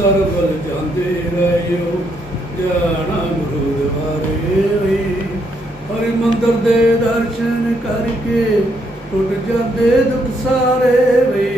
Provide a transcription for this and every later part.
ਸਰਬਲ ਜਾਂਦੇ ਰਹਿਓ ਜਾਣਾ ਗੁਰੂ ਦਵਾਰੇ ਹਰਿ ਮੰਦਰ ਦੇ ਦਰਸ਼ਨ ਕਰਕੇ ਟੁੱਟ ਜਾਂਦੇ ਦੁੱਖ ਸਾਰੇ ਵੇ।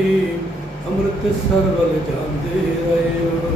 ਅੰਮ੍ਰਿਤ ਸਰਬਲ ਜਾਂਦੇ ਰਹਿਓ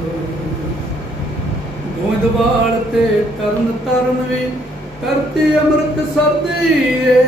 ਗੋਇੰਦਵਾਲ ਤੇ ਤਰਨ ਤਰਨ ਵੀ ਕਰਤੇ ਅੰਮ੍ਰਿਤ ਸਰਦੀਏ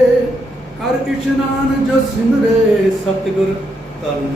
ਕਰ ਇਸ਼ਨਾਨ ਜੋ ਸਿਮਰੇ ਸਤਿਗੁਰ ਤਨ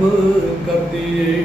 ਮਨ ਕਰਦੀ ਏ।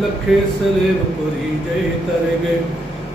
ਲੱਖੇ ਸਲੇਮ ਪੁਰੀ ਜੈ ਤਰ ਗਏ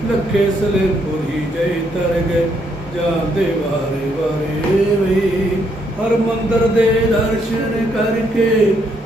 ਲੱਖੇ ਸਲੇਮ ਪੁਰੀ ਜੈ ਤਰ ਗਏ ਜਾਂਦੇ ਵਾਰੇ ਵਾਰੇ ਵੀ। ਹਰ ਮੰਦਰ ਦੇ ਦਰਸ਼ਨ ਕਰਕੇ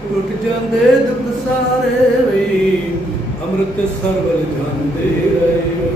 ਟੁੱਟ ਜਾਂਦੇ ਦੁੱਖ ਸਾਰੇ ਵੀ। ਅੰਮ੍ਰਿਤ ਸਰਵਲ ਜਾਂਦੇ ਰਹੇ।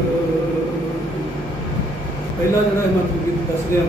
ਪਹਿਲਾ ਜਿਹੜਾ ਮੈਂ ਤੁਹਾਨੂੰ ਦੱਸ ਰਿਹਾ,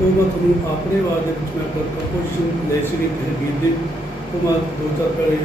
ਉਹ ਮੈਂ ਤੁਹਾਨੂੰ ਆਪਣੇ ਆਵਾਜ਼ ਦੇ ਵਿੱਚ ਮੈਂ ਕੰਪੋਜੀਸ਼ਨ ਲੈ ਸੀ ਕਿਸੇ ਗੀਤ ਦੀ, ਉਹ ਮੈਂ ਦੋ ਚਾਰ ਪਹਿਲੇ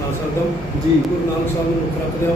ਸੁਣਾ ਸਕਦਾ ਜੀ, ਗੁਰੂ ਨਾਨਕ ਸਾਹਿਬ ਨੂੰ ਮੁੱਖ ਰੱਖਦੇ ਹਾਂ।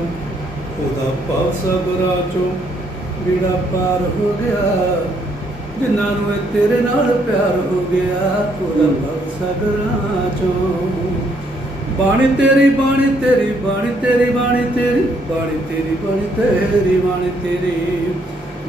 ਉਹਦਾ ਭਾਵ ਸਬਰਾਂ ਚੋਂ ਬੀੜਾ ਪਾਰ ਹੋ ਗਿਆ। ਜਿਨ੍ਹਾਂ ਨੂੰ ਇਹ ਤੇਰੇ ਨਾਲ ਪਿਆਰ ਹੋ ਗਿਆ, ਉਹਦਾ ਭਾਵ ਸਬਰਾਂ ਚੋਂ ਬਾਣੀ ਤੇਰੀ ਬਾਣੀ ਤੇਰੀ ਬਾਣੀ ਤੇਰੀ ਬਾਣੀ ਤੇਰੀ ਬਾਣੀ ਤੇਰੀ ਬਾਣੀ ਤੇਰੀ ਬਾਣੀ ਤੇਰੀ।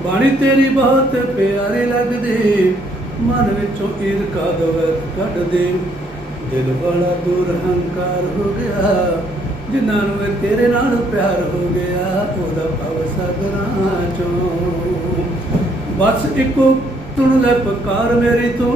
ਬਾਣੀ ਤੇਰੀ ਬਹੁਤ ਪਿਆਰੀ ਲੱਗਦੀ। ਮਨ ਵਿੱਚੋਂ ਈਰਖਾ ਦਵੈਤ ਕੱਢ ਦੇ ਦਿਲ ਵਾਲਾ ਦੂਰ ਹੰਕਾਰ ਹੋ ਗਿਆ, ਜਿਨ੍ਹਾਂ ਨੂੰ ਤੇਰੇ ਨਾਲ ਪਿਆਰ ਹੋ ਗਿਆ, ਉਹਦਾ ਭਵ ਸਗਰਾਂ ਚੋਂ। ਬਸ ਇੱਕੋ ਤੁਣ ਲੈ ਪੁਕਾਰ ਮੇਰੀ ਤੋਂ,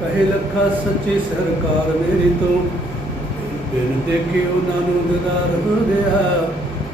ਕਹੇ ਲੱਖਾ ਸੱਚੀ ਸਰਕਾਰ ਮੇਰੀ ਤੋਂ। ਬਿਨ ਦੇਖੇ ਉਹਨਾਂ ਨੂੰ ਦਿਦਾਰ ਹੋ ਗਿਆ,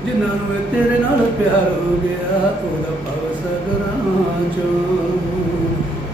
ਜਿਨ੍ਹਾਂ ਨੂੰ ਇਹ ਤੇਰੇ ਨਾਲ ਪਿਆਰ ਹੋ ਗਿਆ, ਉਹਦਾ ਭਵ ਸਗਰਾਂ ਚੋਂ।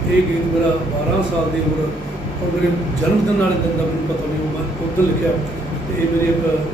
ਇਹ ਗੀਤ ਮੇਰਾ 12 ਸਾਲ ਦੀ ਉਮਰ ਔਰ ਮੇਰੇ ਜਨਮ ਦਿਨ ਵਾਲੇ ਦਿਨ ਦਾ ਮੈਨੂੰ ਪਤਾ ਨਹੀਂ ਉਹ ਮੈਂ ਉਦੋਂ ਲਿਖਿਆ ਤੇ ਇਹ ਮੇਰੀ ਇੱਕ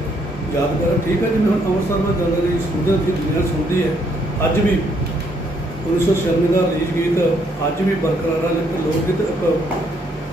ਯਾਦਗਾਰ ਠੀਕ ਹੈ ਜਿਵੇਂ ਹੁਣ ਅੰਮ੍ਰਿਤਸਰ ਮੈਂ ਗੱਲ ਰਹੀ ਸੁਣਦੇ ਦੀ ਦੁਨੀਆ ਸੁਣਦੀ ਹੈ। ਅੱਜ ਵੀ 1996 ਦਾ ਰਿਲੀਜ਼ ਗੀਤ ਅੱਜ ਵੀ ਬਰਕਰਾਰ ਹੈ ਲੇਕਿਨ ਲੋਕ ਗੀਤ ਇੱਕ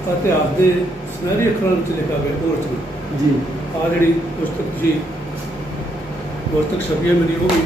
ਇਤਿਹਾਸ ਦੇ ਸੁਨਹਿਰੀ ਅੱਖਰਾਂ ਵਿੱਚ ਲਿਖਿਆ ਗਿਆ ਉਹ ਰਚਨਾ ਜੀ। ਆ ਜਿਹੜੀ ਪੁਸਤਕ ਜੀ ਪੁਸਤਕ ਛਪੀ ਹੈ ਮੇਰੀ ਉਹ ਵੀ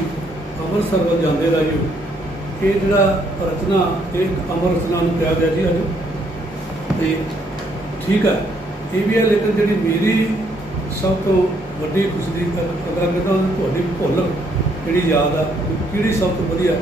ਅੰਮ੍ਰਿਤਸਰ ਵੱਲ ਜਾਂਦੇ ਰਾਜੋ। ਇਹ ਜਿਹੜਾ ਰਚਨਾ ਇਹ ਅਮਰ ਰਚਨਾ ਨੂੰ ਕਿਹਾ ਗਿਆ ਜੀ ਅੱਜ। ਤੇ ਠੀਕ ਹੈ। ਇਹ ਵੀ ਹੈ ਲੇਕਿਨ ਜਿਹੜੀ ਮੇਰੀ ਸਭ ਤੋਂ ਵੱਡੀ ਖੁਸ਼ੀ ਦੀ ਗੱਲ ਕਰਦਾ ਤੁਹਾਡੀ ਭੁੱਲ ਜਿਹੜੀ ਯਾਦ ਆ ਕਿਹੜੀ ਸਭ ਤੋਂ ਵਧੀਆ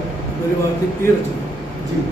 ਮੇਰੇ ਵਾਸਤੇ ਇਹ ਰਚਨਾ ਜੀ।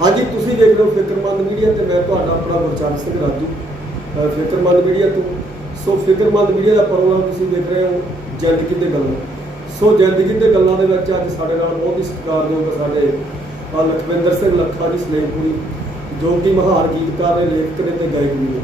ਹਾਂਜੀ, ਤੁਸੀਂ ਦੇਖ ਰਹੇ ਹੋ ਫਿਕਰਮੰਦ ਮੀਡੀਆ ਤੇ ਮੈਂ ਤੁਹਾਡਾ ਆਪਣਾ ਗੁਰਚਰਨ ਸਿੰਘ ਰਾਜੂ। ਫਿਕਰਮੰਦ ਮੀਡੀਆ ਤੋਂ। ਸੋ ਫਿਕਰਮੰਦ ਮੀਡੀਆ ਦਾ ਪ੍ਰੋਗਰਾਮ ਤੁਸੀਂ ਦੇਖ ਰਹੇ ਹੋ ਜ਼ਿੰਦਗੀ ਦੇ ਗੱਲਾਂ। ਸੋ ਜ਼ਿੰਦਗੀ ਦੇ ਗੱਲਾਂ ਦੇ ਵਿੱਚ ਅੱਜ ਸਾਡੇ ਨਾਲ ਬਹੁਤ ਹੀ ਸਤਿਕਾਰਯੋਗ ਸਾਡੇ ਲਖਵਿੰਦਰ ਸਿੰਘ ਲੱਖਾ ਜੀ ਸਲੇਮਪੁਰੀ ਜੋ ਕਿ ਮਹਾਨ ਗੀਤਕਾਰ ਨੇ, ਲੇਖਕ ਨੇ ਤੇ ਗਾਇਕ ਵੀ ਨੇ।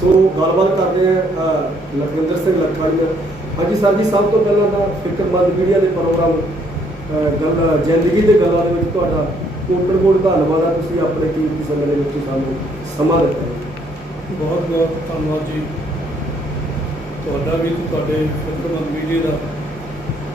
ਸੋ ਗੱਲਬਾਤ ਕਰਦੇ ਆ ਲਖਵਿੰਦਰ ਸਿੰਘ ਲੱਖਾ ਜੀ ਨਾਲ। ਹਾਂਜੀ ਸਰ ਜੀ, ਸਭ ਤੋਂ ਪਹਿਲਾਂ ਤਾਂ ਫਿਕਰਮੰਦ ਮੀਡੀਆ ਦੇ ਪ੍ਰੋਗਰਾਮ ਗੱਲ, ਜ਼ਿੰਦਗੀ ਦੇ ਗੱਲਾਂ ਦੇ ਵਿੱਚ ਤੁਹਾਡਾ ਕੋਟਰ ਕੋਟ ਧੰਨਵਾਦ ਆ। ਤੁਸੀਂ ਆਪਣੇ ਕੀਮਤੀ ਸਮੇਂ ਦੇ ਵਿੱਚ ਸਾਨੂੰ ਸਮਾਂ ਦਿੱਤਾ। ਹੈ। ਬਹੁਤ ਬਹੁਤ ਧੰਨਵਾਦ ਜੀ। ਤੁਹਾਡਾ ਵੀ ਤੁਹਾਡੇ ਫਿਕਰਮੰਦ ਮੀਡੀਆ ਦਾ,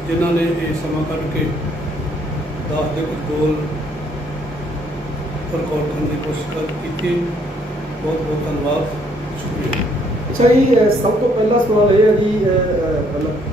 ਜਿਨ੍ਹਾਂ ਨੇ ਇਹ ਸਮਾਂ ਕੱਢ ਕੇ ਦਸ ਦੇ ਕੁਝ ਬੋਲ ਰਿਕਾਰਡ ਕਰਨ ਦੀ ਕੋਸ਼ਿਸ਼ ਕੀਤੀ। ਬਹੁਤ ਬਹੁਤ ਧੰਨਵਾਦ। ਸ਼ੁਕਰੀਆ। ਅੱਛਾ ਜੀ ਸਭ ਤੋਂ ਪਹਿਲਾ ਸਵਾਲ ਇਹ ਹੈ ਜੀ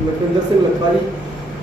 ਲਖਵਿੰਦਰ ਸਿੰਘ ਲੱਖਾ ਜੀ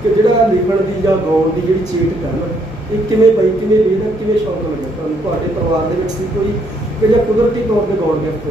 ਕਿ ਜਿਹੜਾ ਲਿਖਣ ਦੀ ਜਾਂ ਗਾਉਣ ਦੀ ਜਿਹੜੀ ਚੀਟ ਕਰਨਾ ਇਹ ਕਿਵੇਂ ਪਈ ਕਿਵੇਂ ਲਿਖਦਾ ਕਿਵੇਂ ਸ਼ੌਕ ਲੱਗਿਆ ਤੁਹਾਨੂੰ ਤੁਹਾਡੇ ਪਰਿਵਾਰ ਦੇ ਵਿੱਚ ਸੀ ਕੋਈ ਕਿ ਜਾਂ ਕੁਦਰਤੀ ਤੌਰ ਤੇ ਗਾਉਣ ਦੇ ਉੱਤੇ?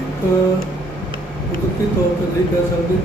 ਇੱਕ ਕੁਦਰਤੀ ਤੌਰ ਤੇ ਨਹੀਂ ਕਹਿ ਸਕਦੇ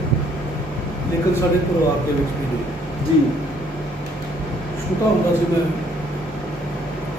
ਲੇਕਿਨ ਸਾਡੇ ਪਰਿਵਾਰ ਦੇ ਵਿੱਚ ਵੀ ਜੀ। ਛੋਟਾ ਹੁੰਦਾ ਸੀ ਮੈਂ।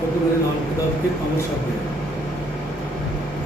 ਉਹ ਮੇਰੇ ਨਾਮ ਦਾ ਕਿ ਅੰਮ੍ਰਿਤਸਰ ਦੇ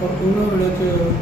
ਔਰ ਉਹਨਾਂ ਵੇਲੇ ਚ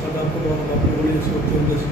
ਸਾਡਾ ਪਰਿਵਾਰ ਬਾਪੂ ਹੋਣੀ ਅਸੀਂ ਉੱਥੇ ਹੁੰਦੇ ਸੀ।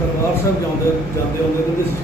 ਦਰਬਾਰ ਸਾਹਿਬ ਜਾਂਦੇ ਜਾਂਦੇ ਆਉਂਦੇ ਰਹਿੰਦੇ ਸੀ।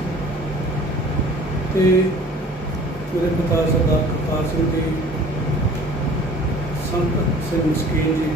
ਤੇ ਮੇਰੇ ਪਿਤਾ ਸਰਦਾਰ ਕਰਤਾਰ ਸਿੰਘ ਜੀ, ਸੰਤ ਸਿੰਘ ਮਸਕੀਨ ਜੀ,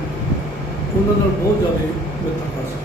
ਉਹਨਾਂ ਨਾਲ ਬਹੁਤ ਜ਼ਿਆਦਾ ਮਿੱਤਰਤਾ ਸੀ।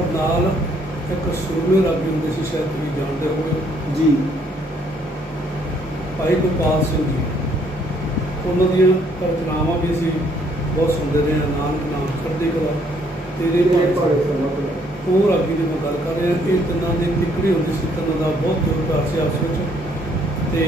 ਔਰ ਨਾਲ ਇੱਕ ਸੂਰਮੇ ਰਾਗੀ ਹੁੰਦੇ ਸੀ, ਸ਼ਾਇਦ ਤੁਸੀਂ ਜਾਣਦੇ ਹੋਵੇ ਜੀ। ਭਾਈ ਗੋਪਾਲ ਸਿੰਘ ਜੀ। ਉਹਨਾਂ ਦੀਆਂ ਰਚਨਾਵਾਂ ਵੀ ਅਸੀਂ ਬਹੁਤ ਸੁਣਦੇ ਰਹੇ ਹਾਂ ਨਾਨਕ ਨਾਮ ਖੜਦੇ ਕਲਾ। ਤੇਰੇ ਭਾਵੇਂ ਉਹ ਰਾਗੀ ਦੀ ਮੈਂ ਗੱਲ ਕਰ ਰਿਹਾ ਇਹ ਤਿੰਨਾਂ ਦੀ ਟਿਕੜੀ ਹੁੰਦੀ ਸੀ ਤਿੰਨਾਂ ਦਾ ਬਹੁਤ ਦੂਰ ਪਿਆਰ ਸੀ ਆਪਸ ਵਿੱਚ। ਤੇ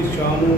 ਇਸ ਸ਼ਾਮ ਨੂੰ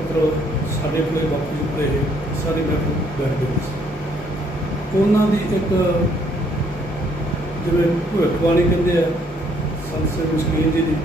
ਮਤਲਬ ਸਾਡੇ ਕੋਲੇ ਬਾਪੂ ਜੀ ਕੋਲੇ ਸਾਰੇ ਬੈਠ ਬੈਠਦੇ ਹੁੰਦੇ ਸੀ। ਉਹਨਾਂ ਦੀ ਇੱਕ ਜਿਵੇਂ ਭਵਿੱਖਬਾਣੀ ਕਹਿੰਦੇ ਆ ਸੰਤ ਸਿੰਘ ਮੁਸਲੀਮ ਜੀ ਦੀ।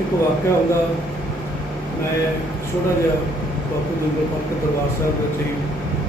ਇੱਕ ਵਾਕਿਆ ਹੁੰਦਾ ਮੈਂ ਛੋਟਾ ਜਿਹਾ ਬਾਪੂ ਜੀ ਦੇ ਪਾਸ ਦਰਬਾਰ ਸਾਹਿਬ ਦੇ ਉੱਤੇ ਹੀ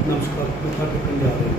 ਨਮਸਕਾਰ ਮੱਥਾ ਟੇਕਣ ਜਾ ਰਿਹਾ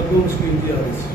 ਅੱਗੋਂ ਸਕੀਮ ਦੀ ਆ ਰਹੀ ਸੀ।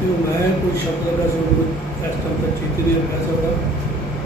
ਤੇ ਉਹ ਮੈਂ ਕੋਈ ਸ਼ਬਦ ਲੱਗਾ ਸੀ ਉਹ ਇਸ ਟਾਈਮ ਤੱਕ ਚੀਤੀ ਨਹੀਂ ਕਹਿ ਸਕਦਾ।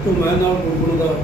ਤੇ ਮੈਂ ਨਾਲ ਗੁਣਗੁਣ ਦਾ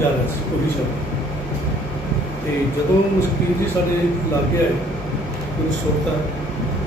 ਜਾ ਰਿਹਾ ਸੀ, ਉਹੀ ਸ਼ਬਦ। ਤੇ ਜਦੋਂ ਮੁਸ਼ਕਿਲ ਜੀ ਸਾਡੇ ਲੱਗ ਗਿਆ ਕੋਈ ਸੁਰਤਾ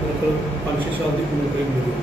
ਮਤਲਬ 5-6 ਸਾਲ ਦੀ ਉਮਰ ਕਰੀਬ ਮਿਲੀ।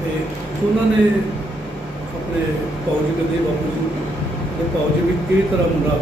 ਤੇ ਉਹਨਾਂ ਨੇ ਆਪਣੇ ਫੌਜ ਦੇ ਦੇ ਬਾਪੂ ਜੀ ਤੇ ਫੌਜ ਵੀ ਕਿਹ ਤਰ੍ਹਾਂ ਮੁੰਡਾ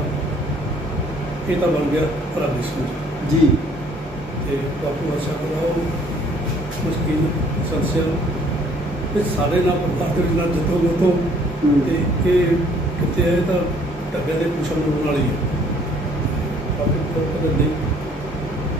ਇਹ ਤਾਂ ਬਣ ਗਿਆ ਰਾਬੀ ਸਿੰਘ। ਜੀ। ਤੇ ਬਾਪੂ ਅਸਾ ਦਾ ਉਹ ਮੁਸ਼ਕਿਲ ਸੰਸਿਆ ਤੇ ਸਾਡੇ ਨਾਲ ਪਰਿਵਾਰ ਦੇ ਵਿੱਚ ਨਾਲ ਜਿੱਤੋਂ। ਹੂੰ। ਤੇ ਇਹ ਕਿਤੇ ਹੈ ਤਾਂ ਟੱਗੇ ਦੇ ਪੁਸ਼ਮ ਨੂੰ ਵਾਲੀ ਹੈ। ਬਾਕੀ ਕੋਈ ਪਤਾ ਨਹੀਂ।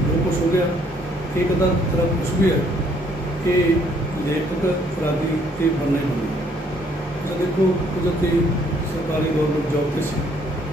ਜੋ ਕੁਛ ਹੋ ਗਿਆ ਇੱਕ ਤਾਂ ਤਰ੍ਹਾਂ ਕੁਛ ਵੀ ਹੈ ਕਿ ਲੇਖਕ ਰਾਗੀ ਤੇ ਬਣਨਾ ਹੀ ਬਣਨਾ ਜਦ ਦੇਖੋ ਕੁਦਰਤੀ ਸਰਕਾਰੀ ਗਵਰਨਮੈਂਟ ਜੌਬ ਤੇ ਸੀ।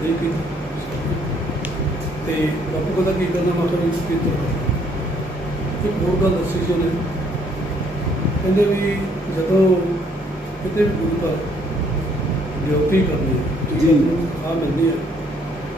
ਨਹੀਂ ਕੀ ਤੇ ਬਾਪੂ ਕਹਿੰਦਾ ਕੀ ਕਰਨਾ ਮੈਂ ਕਿਹਾ ਵੀ ਸਪੀਕਰ ਇੱਕ ਹੋਰ ਗੱਲ ਦੱਸੀ ਸੀ ਉਹਨੇ। ਕਹਿੰਦੇ ਵੀ ਜਦੋਂ ਕਿਤੇ ਵੀ ਗੁਰੂ ਘਰ ਡਿਊਟੀ ਕਰਨੀ ਜੀ। ਆ ਮਿਲਦੀ ਹੈ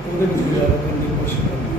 ਉਹਦੇ ਵਿੱਚ ਗੁਜ਼ਾਰਾ ਕਰਨ ਦੀ ਕੋਸ਼ਿਸ਼ ਕਰਨੀ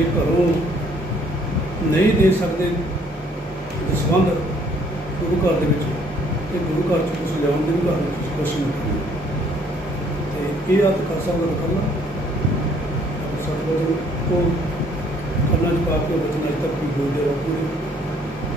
ਇਹ ਘਰੋਂ ਨਹੀਂ ਦੇ ਸਕਦੇ ਦਸਵੰਦ ਗੁਰੂ ਘਰ ਦੇ ਵਿੱਚ ਤੇ ਗੁਰੂ ਘਰ ਚ ਕੁਝ ਲਿਆਉਣ ਦੀ ਵੀ ਘਰ ਵਿੱਚ ਕੋਸ਼ਿਸ਼ ਕਰਨੀ ਤੇ ਇਹ ਹੱਥ ਖਾਲਸਾ ਸਕਦਾ ਕਰਨਾ? ਸਤਿਗੁਰੂ ਕੋ ਕੰਨਾਂ ਚ ਪਾ ਕੇ ਬਚਨ ਅਜ ਤੱਕ ਵੀ ਬੋਲਦੇ ਰਹੋ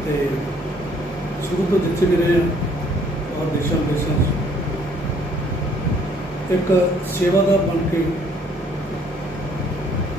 ਤੇ ਸ਼ੁਰੂ ਤੋਂ ਜਿੱਥੇ ਵੀ ਰਹੇ ਹਾਂ ਔਰ ਦੇਸ਼ਾਂ ਦੇਸ਼ਾਂ 'ਚ। ਇੱਕ ਸੇਵਾਦਾਰ ਬਣ ਕੇ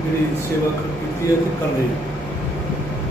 ਜਿਹੜੀ ਸੇਵਾ ਕੀਤੀ ਹੈ ਤੇ ਕਰ ਰਹੇ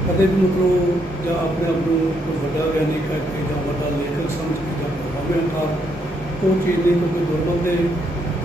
ਕਦੇ ਵੀ ਮਤਲਬ ਜਾਂ ਆਪਣੇ ਆਪ ਨੂੰ ਕੋਈ ਵੱਡਾ ਗਿਆਨੀ ਕਰਕੇ ਜਾਂ ਵੱਡਾ ਲੇਖਕ ਸਮਝ ਕੇ ਜਾਂ ਭਾਵੇਂ ਆਪ ਉਹ ਚੀਜ਼ ਨਹੀਂ, ਕਿਉਂਕਿ ਗੁਰਮਤਿ ਦੇ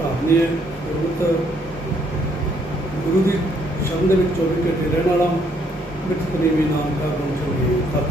ਭਾਵ ਹੈ ਗੁਰਮਤਿ ਗੁਰੂ ਦੀ ਸ਼ਬਦ ਦੇ ਵਿੱਚ 24 ਘੰਟੇ ਰਹਿਣ ਵਾਲਾ ਮਿੱਠ ਪ੍ਰੇਮੀ ਨਾਮ ਦਾ ਗੁਣ ਚੋਰੀ ਤਤ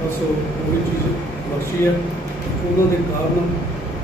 ਬਸ ਉਹ ਉਹੀ ਚੀਜ਼ ਬਖਸ਼ੀ ਹੈ। ਉਹਨਾਂ ਦੇ ਕਾਰਨ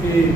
ਇਹ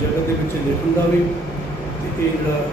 ਜਗਤ ਦੇ ਵਿੱਚ ਲਿਖਣ ਦਾ ਵੀ ਤੇ ਇਹ ਜਿਹੜਾ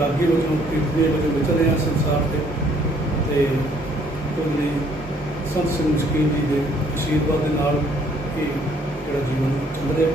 ਰਾਗੀ ਵਜੋਂ ਕੀਰਤਨੀ ਵਜੋਂ ਵਿਚਰ ਰਿਹਾ ਸੰਸਾਰ ਤੇ ਤੇ ਉਹਦੀ ਸੰਤ ਸਿੰਘ ਮਸਕੀਨ ਜੀ ਦੇ ਅਸ਼ੀਰਵਾਦ ਦੇ ਨਾਲ ਇਹ ਜਿਹੜਾ ਜੀਵਨ ਚੱਲ ਰਿਹਾ।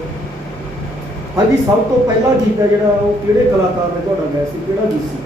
ਹਾਂਜੀ ਸਭ ਤੋਂ ਪਹਿਲਾ ਗੀਤ ਹੈ ਜਿਹੜਾ ਉਹ ਕਿਹੜੇ ਕਲਾਕਾਰ ਨੇ ਤੁਹਾਡਾ ਗਾਇਆ ਸੀ? ਕਿਹੜਾ ਗੀਤ ਸੀ?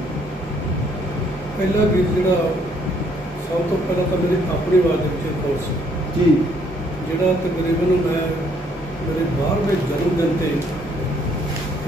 ਪਹਿਲਾ ਗੀਤ ਜਿਹੜਾ ਸਭ ਤੋਂ ਪਹਿਲਾਂ ਤਾਂ ਮੇਰੀ ਆਪਣੀ ਆਵਾਜ਼ ਦੇ ਵਿੱਚ ਕੋਰਸ ਜੀ। ਜਿਹੜਾ ਤਕਰੀਬਨ ਮੈਂ ਮੇਰੇ 12ਵੇਂ ਜਨਮ ਦਿਨ ਤੇ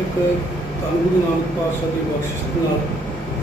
ਇੱਕ ਧੰਨ ਗੁਰੂ ਨਾਨਕ ਪਾਤਸ਼ਾਹ ਦੀ ਬਖਸ਼ਿਸ਼ ਨਾਲ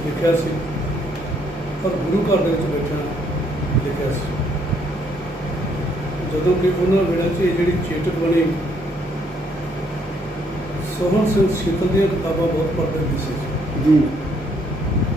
ਲਿਖਿਆ ਸੀ। ਪਰ ਗੁਰੂ ਘਰ ਦੇ ਵਿੱਚ ਬੈਠਾ ਲਿਖਿਆ ਸੀ। ਜਦੋਂ ਕਿ ਉਹਨਾਂ ਵੇਲੇ 'ਚ ਇਹ ਜਿਹੜੀ ਚੇਟਕ ਬਣੀ ਸੋਹਣ ਸਿੰਘ ਸ਼ੀਤਲ ਦੀਆਂ ਕਿਤਾਬਾਂ ਬਹੁਤ ਪੜ੍ਹਦੇ ਹੁੰਦੇ ਸੀ। ਜੀ।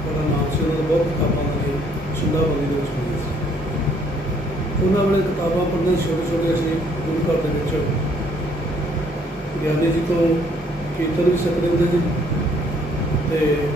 ਉਹਦਾ ਨਾਮ ਸੀ ਉਹਨਾਂ ਦਾ ਬਹੁਤ ਕਿਤਾਬਾਂ ਦੇ ਚਿੰਦਾ ਬਣੀ ਦੇ ਵਿੱਚ ਹੁੰਦੀ ਸੀ। ਉਹਨਾਂ ਵੇਲੇ ਕਿਤਾਬਾਂ ਪੜ੍ਹਦੇ ਛੋਟੇ ਛੋਟੇ ਅਸੀਂ ਗੁਰੂ ਘਰ ਦੇ ਵਿੱਚ ਗਿਆਨੀ ਜੀ ਤੋਂ ਕੀਰਤਨ ਵੀ ਸਿੱਖਦੇ ਹੁੰਦੇ ਸੀ ਤੇ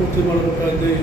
ਉੱਥੇ ਮਾੜਾ ਮੋਟਾ ਦੇ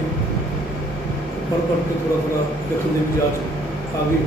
ਪੜ੍ਹ ਪੜ੍ਹ ਕੇ ਥੋੜਾ ਥੋੜਾ ਲਿਖਣ ਦੀ ਵੀ ਜਾਚ ਆ ਗਈ।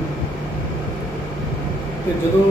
ਤੇ ਜਦੋਂ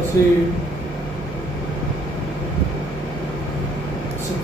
ਅਸੀਂ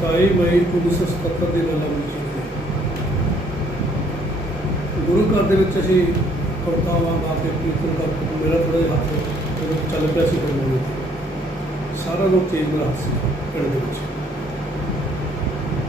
ਸਤਾਈ ਮਈ 1977 ਦੀ ਗੱਲ ਹੈ ਗੁਰੂ ਘਰ ਦੇ ਵਿੱਚ ਅਸੀਂ ਕਰਤਾਵਾਂ ਮਾਰ ਕੇ ਕੀਰਤਨ ਕਰਕੇ ਮੇਰਾ ਥੋੜਾ ਜਿਹਾ ਹੱਥ ਜਦੋਂ ਚੱਲ ਪਿਆ ਸੀ ਹਾਰਮੋਨੀਅਮ ਤੇ ਸਾਰਾ ਲੋਕ ਤੇਜ਼ ਮੇਰਾ ਹੱਥ ਸੀ ਪਿੰਡ ਦੇ ਵਿੱਚ।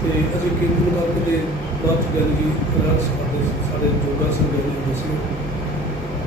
ਤੇ ਅਸੀਂ ਕੀਰਤਨ ਕਰਕੇ ਦੇ ਬਾਅਦ ਚ ਗੱਲ ਜੀ ਰਾਜ ਕਰਦੇ ਸੀ, ਸਾਡੇ ਜੋਗਾ ਸੰਗਤ ਜੀ ਹੁੰਦੇ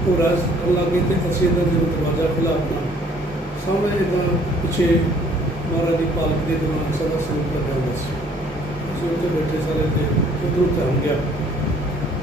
ਉਹ ਰਾਜ ਕਰਨ ਲੱਗੇ ਤੇ ਅਸੀਂ ਇਹਨਾਂ ਦੇ ਦਰਵਾਜ਼ਾ ਖੁੱਲ੍ਹਾ ਆਪਣਾ। ਸਾਹਮਣੇ ਇਦਾਂ ਪਿੱਛੇ ਮਹਾਰਾਜ ਦੀ ਪਾਲਕੀ ਦੇ ਦੌਰਾਨ ਸਦਾ ਸਰੂਪ ਲੱਗਾ ਹੁੰਦਾ ਸੀ। ਅਸੀਂ ਉੱਥੇ ਬੈਠੇ ਸਾਰੇ ਤੇ ਉਧਰੋਂ ਧਿਆਨ ਗਿਆ?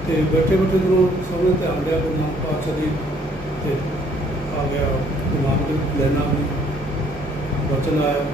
ਤੇ ਬੈਠੇ ਬੈਠੇ ਜਦੋਂ ਸਾਹਮਣੇ ਧਿਆਨ ਗਿਆ ਗੁਰੂ ਨਾਨਕ ਪਾਤਸ਼ਾਹ ਦੀ ਤੇ ਆ ਗਿਆ ਗੁਰੂ ਨਾਨਕ ਲੈਣਾ ਵੀ ਬਚਨ ਆਇਆ।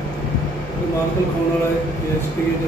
ਗੁਰੂ ਨਾਨਕ ਨੂੰ ਖਾਣ ਵਾਲਾ ਹੈ ਕਿ ਇਸ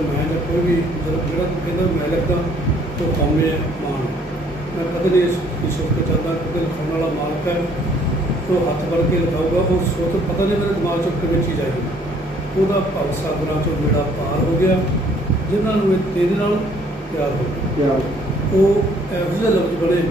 ਮੈਂ ਜਾਂ ਕੋਈ ਵੀ ਜਦੋਂ ਜਿਹੜਾ ਕਹਿੰਦਾ ਮੈਂ ਲੱਗਦਾ ਤਾਂ ਕੌਮੇ ਮਾਨ ਮੈਂ ਕਦੇ ਨਹੀਂ ਇਸ ਕਿਸ਼ੋਰ ਤੋਂ ਚੱਲਦਾ ਕਿਉਂਕਿ ਲਿਖਾਉਣ ਵਾਲਾ ਮਾਲਕ ਹੈ ਉਹ ਹੱਥ ਵੜ ਕੇ ਲਿਖਾਊਗਾ, ਉਹ ਸੋਚ ਪਤਾ ਨਹੀਂ ਮੇਰੇ ਦਿਮਾਗ 'ਚ ਕਿਵੇਂ ਚੀਜ਼ ਆਈ। ਉਹਦਾ ਭਵ ਸਾਗਰਾਂ ਚੋਂ ਮੇਰਾ ਪਾਰ ਹੋ ਗਿਆ ਜਿਨ੍ਹਾਂ ਨੂੰ ਇਹ ਤੇਰੇ ਨਾਲ ਪਿਆਰ ਹੋ ਗਿਆ। ਕਿਆ ਉਹ ਇਹੋ ਜਿਹੇ ਲਫ਼ਜ਼ ਬਣੇ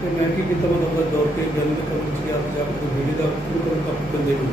ਕਿ ਮੈਂ ਕੀ ਕੀਤਾ ਮੈਂ ਤਾਂ ਦੌੜ ਕੇ ਗੱਲ ਦੇ ਕੰਮ ਚ ਗਿਆ ਤੇ ਜਾ ਕੇ ਬੇੜੀ ਦਾ ਕਰਨ ਕੱਪ ਬੰਦੇ ਨੂੰ।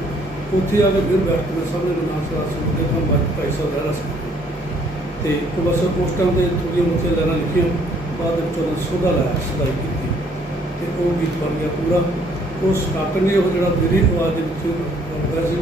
ਉੱਥੇ ਆ ਕੇ ਫਿਰ ਬੈਠ ਕੇ ਮੈਂ ਸਾਹਮਣੇ ਗੁਰਨਾਮ ਸਾਹਿਬ ਸਿੰਘ ਦੇ ਕੰਮ ਬਾਅਦ ਭਾਈ ਸਾਹਿਬ ਰਹਿਣਾ ਸੀ। ਤੇ ਉਹ ਬਸ ਉਸ ਟਾਈਮ ਤੇ ਥੋੜੀਆਂ ਮੁੱਖੇ ਲੈਣਾ ਲਿਖੀਆਂ ਬਾਅਦ ਵਿੱਚ ਉਹਨਾਂ ਸੋਧਾ ਲਾਇਆ ਸਦਾਈ ਕੀਤੀ। ਤੇ ਉਹ ਗੀਤ ਬਣ ਗਿਆ ਪੂਰਾ। ਉਹ ਸਟਾਰਟਿੰਗ ਉਹ ਜਿਹੜਾ ਮੇਰੀ ਆਵਾਜ਼ ਦੇ ਵਿੱਚ ਬਣਦਾ ਸੀ।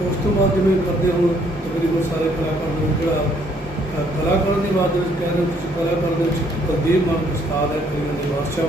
ਉਸ ਤੋਂ ਬਾਅਦ ਜਿਵੇਂ ਕਰਦੇ ਹੁਣ ਤਕਰੀਬਨ ਸਾਰੇ ਕਲਾਕਾਰ ਨੂੰ ਜਿਹੜਾ ਅਹ, ਕਲਾਕਾਰਾਂ ਦੀ ਆਵਾਜ਼ ਦੇ ਵਿੱਚ ਕਹਿ ਰਹੇ ਹੋ ਤੁਸੀਂ ਕਲਾਕਾਰ ਦੇ ਵਿੱਚ ਕੁਲਦੀਪ ਮਾਨ ਉਸਤਾਦ ਹੈ ਕਲੀਆਂ ਦੇ ਬਾਦਸ਼ਾਹ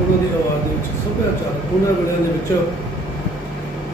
ਉਹਨਾਂ ਦੀ ਆਵਾਜ਼ ਦੇ ਵਿੱਚ ਸੱਭਿਆਚਾਰ ਉਹਨਾਂ ਵੇਲਿਆਂ ਦੇ ਵਿੱਚ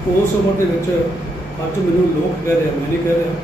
ਉਸ ਉਮਰ ਦੇ ਵਿੱਚ ਅੱਜ ਮੈਨੂੰ ਲੋਕ ਕਹਿ ਰਿਹਾ ਮੈਂ ਨਹੀਂ ਕਹਿ ਰਿਹਾ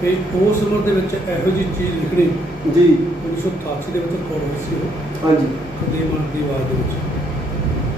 ਕਿ ਉਸ ਉਮਰ ਦੇ ਵਿੱਚ ਇਹੋ ਜਿਹੀ ਚੀਜ਼ ਲਿਖਣੀ ਜੀ। 1988 ਦੇ ਵਿੱਚ ਰਿਕਾਰਡ ਹੋਈ ਸੀ ਉਹ। ਹਾਂਜੀ। ਖੁਦੇ ਮਨ ਦੀ ਆਵਾਜ਼ ਦੇ ਵਿੱਚ।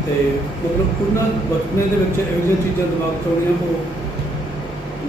ਤੇ ਮਤਲਬ ਉਹਨਾਂ ਬਚਪਨੇ ਦੇ ਵਿੱਚ ਇਹੋ ਜਿਹੀਆਂ ਚੀਜ਼ਾਂ ਦਿਮਾਗ 'ਚ ਆਉਣੀਆਂ ਉਹ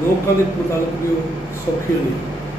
ਲੋਕਾਂ ਦੇ ਮੁਤਾਲਕ ਵੀ ਉਹ ਸੌਖੀਆਂ ਨਹੀਂ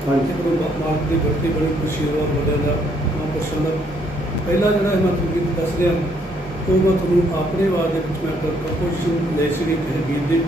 ਹਾਂਜੀ। ਇੱਕ ਨੂੰ ਮਾਲਕ ਦੀ ਵਰਤੀ ਬੜੀ ਖੁਸ਼ੀ ਹੋਆ ਬਦਲ ਦਾ ਮਹਾਂਪੁਰਸ਼ਾਂ ਦਾ। ਪਹਿਲਾ ਜਿਹੜਾ ਮੈਂ ਤੁਹਾਨੂੰ ਗੀਤ ਦੱਸ ਰਿਹਾ ਉਹ ਮੈਂ ਤੁਹਾਨੂੰ ਆਪਣੇ ਆਵਾਜ਼ ਦੇ ਵਿੱਚ ਮੈਂ ਕੰਪੋਜੀਸ਼ਨ ਲੈ ਸੀ ਕਿਸੇ ਗੀਤ ਦੀ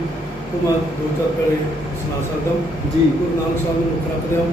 ਉਹ ਮੈਂ ਦੋ ਚਾਰ ਪਹਿਲੇ ਸੁਣਾ ਸਕਦਾ। ਜੀ। ਗੁਰੂ ਨਾਨਕ ਸਾਹਿਬ ਨੂੰ ਮੁੱਖ ਰੱਖਦੇ ਹਾਂ।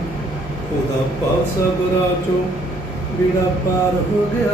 ਉਹਦਾ ਭਵ ਸਗਰਾ ਚੋਂ ਬੀੜਾ ਪਾਰ ਹੋ ਗਿਆ।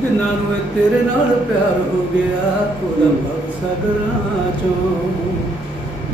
ਜਿਨ੍ਹਾਂ ਨੂੰ ਤੇਰੇ ਨਾਲ ਪਿਆਰ ਹੋ ਗਿਆ ਉਹਦਾ ਭਵ ਸਗਰਾ ਚੋਂ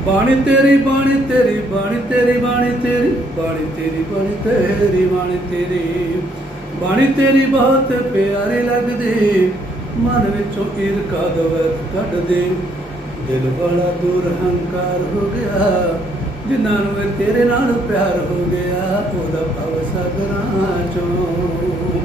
ਬਾਣੀ ਤੇਰੀ ਬਾਣੀ ਤੇਰੀ ਬਾਣੀ ਤੇਰੀ ਬਾਣੀ ਤੇਰੀ ਬਾਣੀ ਤੇਰੀ ਬਾਣੀ ਤੇਰੀ ਬਾਣੀ ਤੇਰੀ। ਬਾਣੀ ਤੇਰੀ ਬਹੁਤ ਪਿਆਰੀ ਲੱਗਦੀ, ਮਨ ਵਿੱਚੋਂ ਈਰਖਾ ਦਵੈਤ ਕੱਢ ਦੇ ਦਿਲ ਵਾਲਾ ਦੂਰ ਹੰਕਾਰ ਹੋ ਗਿਆ, ਜਿਨ੍ਹਾਂ ਨੂੰ ਤੇਰੇ ਨਾਲ ਪਿਆਰ ਹੋ ਗਿਆ, ਉਹਦਾ ਭਵ ਸਗਰਾਂ ਚੋਂ।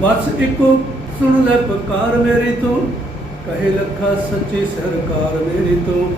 ਬਸ ਇੱਕੋ ਸੁਣ ਲੈ ਪਕਾਰ ਮੇਰੀ ਤੂੰ, ਕਹੇ ਲੱਖਾ ਸੱਚੀ ਸਰਕਾਰ ਮੇਰੀ ਤੂੰ।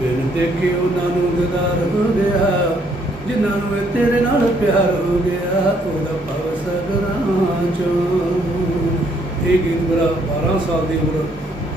ਬਿਨ ਦੇਖੇ ਉਹਨਾਂ ਨੂੰ ਦਿਦਾਰ ਹੋ ਗਿਆ? ਜਿਨ੍ਹਾਂ ਨੂੰ ਇਹ ਤੇਰੇ ਨਾਲ ਪਿਆਰ ਹੋ ਗਿਆ, ਉਹਦਾ ਭਵ ਸਗਰਾਂ ਚੋਂ। ਇਹ ਗੀਤ ਮੇਰਾ 12 ਸਾਲ ਦੀ ਉਮਰ,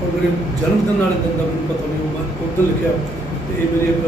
ਔਰ ਮੇਰੇ ਜਨਮ ਦਿਨ ਵਾਲੇ ਦਿਨ ਦਾ ਮੈਨੂੰ ਪਤਾ ਨਹੀਂ, ਉਹ ਉਦੋਂ ਲਿਖਿਆ। ਤੇ ਇਹ ਮੇਰੀ ਇੱਕ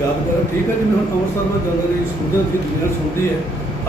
ਯਾਦਗਾਰ ਠੀਕ ਹੈ ਜਿਵੇਂ ਹੁਣ ਅੰਮ੍ਰਿਤਸਰ ਦਾ ਜਾਂਦਾ ਰਹੀ ਸੁਣਦੇ ਸੀ, ਦੁਨੀਆ ਸੁਣਦੀ ਹੈ।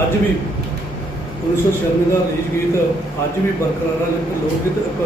ਅੱਜ ਵੀ 1996 ਦਾ ਰਿਲੀਜ਼ ਗੀਤ, ਅੱਜ ਵੀ ਬਰਕਰਾਰ ਹੈ ਲੋਕ ਗੀਤ ਇੱਕ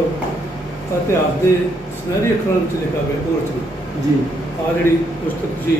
ਇਤਿਹਾਸ ਦੇ ਸੁਨਹਿਰੀ ਅੱਖਰਾਂ ਵਿੱਚ ਲਿਖਿਆ ਗਿਆ ਉਹ ਰਚਨਾ ਜੀ। ਆ ਜਿਹੜੀ ਪੁਸਤਕ ਜੀ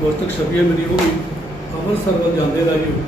ਪੁਸਤਕ ਛਪੀ ਹੈ ਮੇਰੀ ਉਹ ਵੀ ਅੰਮ੍ਰਿਤਸਰ ਵੱਲ ਜਾਂਦੇ ਰਾਜੂ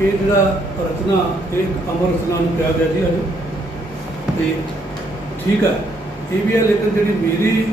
ਇਹ ਜਿਹੜਾ ਰਚਨਾ ਇਹ ਅਮਰ ਰਚਨਾ ਨੂੰ ਕਿਹਾ ਗਿਆ ਜੀ ਅੱਜ। ਤੇ ਠੀਕ ਹੈ ਇਹ ਵੀ ਹੈ ਲੇਕਿਨ ਜਿਹੜੀ ਮੇਰੀ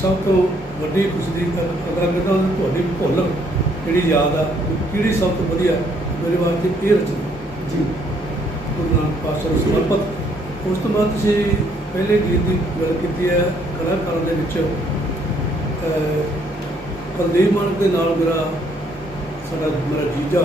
ਸਭ ਤੋਂ ਵੱਡੀ ਖੁਸ਼ੀ ਦੀ ਗੱਲ ਅਗਰ ਕਹਿੰਦਾ ਤੁਹਾਡੀ ਭੁੱਲ ਜਿਹੜੀ ਯਾਦ ਆ ਉਹ ਕਿਹੜੀ ਸਭ ਤੋਂ ਵਧੀਆ ਮੇਰੇ ਵਾਸਤੇ ਇਹ ਰਚਨਾ। ਜੀ। ਗੁਰੂ ਨਾਨਕ ਪਾਤਸ਼ਾਹ ਨੂੰ ਸਮਰਪਿਤ। ਉਸ ਤੋਂ ਬਾਅਦ ਤੁਸੀਂ ਪਹਿਲੇ ਗੀਤ ਦੀ ਗੱਲ ਕੀਤੀ ਹੈ ਕਲਾਕਾਰਾਂ ਦੇ ਵਿੱਚ ਕੁਲਦੀਪ ਮਾਨਕ ਦੇ ਨਾਲ ਮੇਰਾ ਸਾਡਾ ਮੇਰਾ ਜੀਜਾ,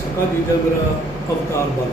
ਸਕਾ ਜੀਜਾ ਮੇਰਾ ਅਵਤਾਰ ਬਣ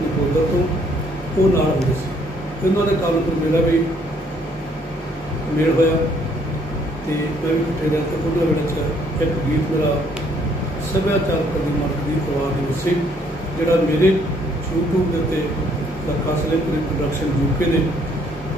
ਨਕੋਦਰ ਤੋਂ ਉਹ ਨਾਲ ਹੁੰਦੇ ਸੀ। ਉਹਨਾਂ ਦੇ ਕਾਰਨ ਤੋਂ ਮੇਰਾ ਵੀ ਮੇਲ ਹੋਇਆ ਤੇ ਮੈਂ ਵੀ ਇਕੱਠੇ ਰਹਿ ਕੇ ਉਹਨਾਂ ਵਿੱਚ ਇੱਕ ਗੀਤ ਮੇਰਾ ਸੱਭਿਆਚਾਰ ਕੁਲਦੀਪ ਮਾਨਕ ਦੀ ਆਵਾਜ਼ ਵਿੱਚ ਸੀ, ਜਿਹੜਾ ਮੇਰੇ YouTube ਦੇ ਉੱਤੇ ਲੱਖਾ ਸਲੇਪੁਰੀ ਪ੍ਰੋਡਕਸ਼ਨ ਯੂਕੇ ਦੇ।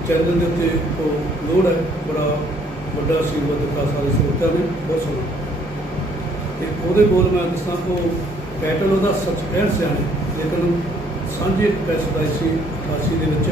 ਚੈਨਲ ਦੇ ਉੱਤੇ ਉਹ ਲੋੜ ਹੈ, ਬੜਾ ਵੱਡਾ ਆਸ਼ੀਰਵਾਦ ਦਿੱਤਾ ਸਾਰੇ ਸਰੋਤਿਆਂ ਨੇ, ਬਹੁਤ ਸੋਹਣਾ। ਤੇ ਉਹਦੇ ਬੋਲ ਮੈਂ ਦੱਸਾਂ ਉਹ ਟਾਈਟਲ ਉਹਦਾ ਸੱਚ ਕਹਿਣ ਸਿਆਣੇ ਲੇਕਿਨ ਸਾਂਝੇ ਪੈਸੇ ਦਾ ਸੀ 88 ਦੇ ਵਿੱਚ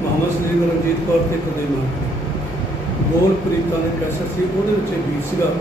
ਮੁਹੰਮਦ ਸਲੀਮ ਰਣਜੀਤ ਕੌਰ ਤੇ ਕਦੇ ਮਾਨ ਬੋਲ ਪ੍ਰੀਤਾ ਨੇ ਕੈਸਟ ਸੀ, ਉਹਦੇ ਵਿੱਚ ਇਹ ਸੀਗਾ।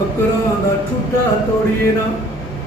ਫਕਰਾਂ ਦਾ ਠੁੱਡਾ ਤੋੜੀਏ ਨਾ,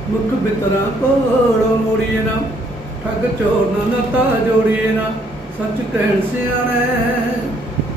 ਮੁਖ ਬਿਤਰਾ ਕੋੜੋ ਮੋੜੀਏ ਨਾ। ਠੱਗ ਚੋਰ ਨਾ ਨਤਾ ਜੋੜੀਏ ਨਾ, ਸੱਚ ਕਹਿਣ ਸਿਆਣੇ।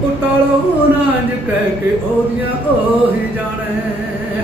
ਉਹ ਟਾਲੋ ਨਾ ਇੰਜ ਕਹਿ ਕੇ ਉਹਦੀਆਂ ਉਹੀ ਜਾਣੇ।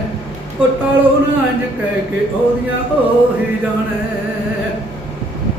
ਉਹ ਟਾਲੋ ਨਾ ਇੰਜ ਕਹਿ ਕੇ ਉਹਦੀਆਂ ਉਹੀ ਜਾਣੇ।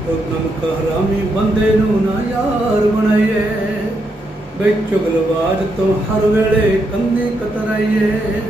ਉਹ ਨਮਕ ਹਰਾਮੀ ਬੰਦੇ ਨੂੰ ਨਾ ਯਾਰ ਬਣਾਈਏ। ਬਈ ਚੁਗਲਬਾਜ਼ ਤੋਂ ਹਰ ਵੇਲੇ ਕੰਨੀ ਕਤਰਾਈਏ।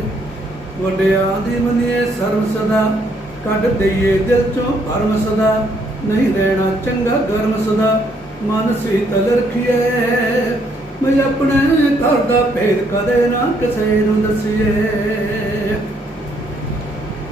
ਵੱਡਿਆਂ ਦੀ ਮੰਨੀਏ ਸਰਮ ਸਦਾ, ਕੱਢ ਦਈਏ ਦਿਲ ਚੋਂ ਭਰਮ ਸਦਾ। ਨਹੀਂ ਰਹਿਣਾ ਚੰਗਾ ਗਰਮ ਸਦਾ। ਮਨ ਸੀਤਲ ਰਖੀਏ ਮੈਂ ਆਪਣੇ ਘਰ ਦਾ ਭੇਦ ਕਦੇ ਨਾ ਕਿਸੇ ਨੂੰ ਦੱਸੀਏ।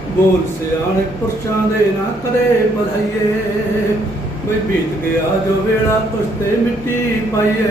ਬੋਲ ਸਿਆਣੇ ਪੁਰਸ਼ਾਂ ਦੇ ਨਾ ਕਰੇ ਵਧਾਈਏ। ਬਈ ਬੀਤ ਗਿਆ ਜੋ ਵੇਲਾ ਪੁਸਤੇ ਮਿੱਟੀ ਪਾਈਏ।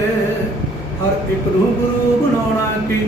ਹਰ ਇੱਕ ਨੂੰ ਗੁਰੂ ਬਣਾਉਣਾ ਕੀ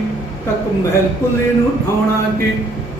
ਤੱਕ ਮਹਿਲ ਕੁੱਲੀ ਨੂੰ ਠਾਉਣਾ ਕੀ?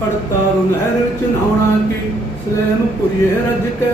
ਅੜਤਾਰੂ ਨਹਿਰ ਵਿੱਚ ਨਹਾਉਣਾ ਕੀ? ਸਲੇਮ ਪੁਰੀਏ ਰੱਜ ਕੇ।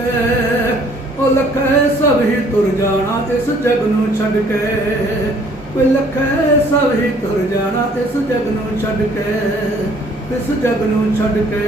ਉਹ ਲਖੇ ਸਭ ਹੀ ਤੁਰ ਜਾਣਾ ਇਸ ਜਗ ਨੂੰ ਛੱਡ ਕੇ। ਵੇ ਲਖੇ ਸਭ ਹੀ ਤੁਰ ਜਾਣਾ ਇਸ ਜਗ ਨੂੰ ਛੱਡ ਕੇ। ਇਸ ਜਗ ਨੂੰ ਛੱਡ ਕੇ।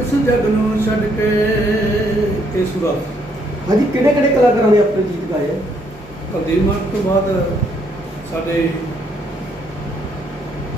ਇਸ ਜਗ ਨੂੰ ਛੱਡ ਕੇ। ਇਹ ਸੁਰਤ ਹਾਂਜੀ ਕਿਹੜੇ ਕਿਹੜੇ ਕਲਾਕਾਰਾਂ ਨੇ ਆਪਣੇ ਗੀਤ ਗਾਏ ਕੁਲਦੀਪ ਮਾਨ ਤੋਂ ਬਾਅਦ ਸਾਡੇ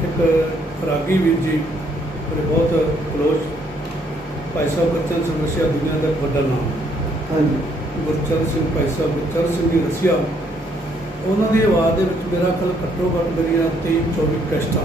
ਇੱਕ ਰਾਗੀ ਵੀਰ ਜੀ ਮੇਰੇ ਬਹੁਤ ਕਲੋਜ਼ ਭਾਈ ਸਾਹਿਬ ਗੁਰਚਰਨ ਸਿੰਘ ਰਸੀਆ ਦੁਨੀਆ ਦਾ ਵੱਡਾ ਨਾਮ। ਹਾਂਜੀ। ਗੁਰਚਰਨ ਸਿੰਘ ਭਾਈ ਸਾਹਿਬ ਗੁਰਚਰਨ ਸਿੰਘ ਜੀ ਰਸੀਆ। ਉਹਨਾਂ ਦੀ ਆਵਾਜ਼ ਦੇ ਵਿੱਚ ਮੇਰਾ ਖਲ ਘੱਟੋ ਘੱਟ ਮੇਰੀਆਂ 23 24 ਕੈਸਟਾਂ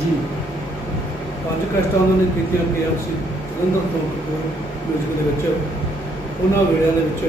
ਜੀ। ਪੰਜ ਕਸ਼ਟਾਂ ਉਹਨਾਂ ਨੇ ਕੀਤੀਆਂ ਕੇਐਮਸੀ ਜਲੰਧਰ ਤੋਂ ਮਿਊਜ਼ਿਕ ਦੇ ਵਿੱਚ ਉਹਨਾਂ ਵੇੜਿਆਂ ਦੇ ਵਿੱਚ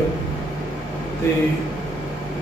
ਤੇ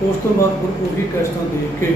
ਉਸ ਤੋਂ ਬਾਅਦ ਉਹੀ ਕਸ਼ਟਾਂ ਦੇਖ ਕੇ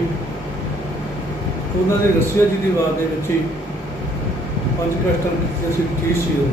ਉਹਨਾਂ ਦੇ ਰਸੀਆ ਜੀ ਦੀ ਆਵਾਜ਼ ਦੇ ਵਿੱਚ ਹੀ ਪੰਜ ਕਸ਼ਟਾਂ ਦੀ ਅਸੀਂ ਚੀਜ਼ ਸੀ ਉਹ?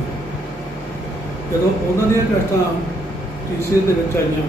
ਜਦੋਂ ਉਹਨਾਂ ਦੀਆਂ ਕਸ਼ਟਾਂ ਟੀਸੀ ਦੇ ਵਿੱਚ ਆਈਆਂ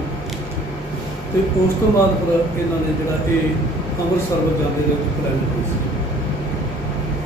ਤੇ ਉਸ ਤੋਂ ਬਾਅਦ ਫਿਰ ਇਹਨਾਂ ਨੇ ਜਿਹੜਾ ਇਹ ਅੰਮ੍ਰਿਤਸਰ ਵੱਲ ਜਾਂਦੇ ਦੇ ਪਲਾਨ ਕੀਤੀ ਸੀ।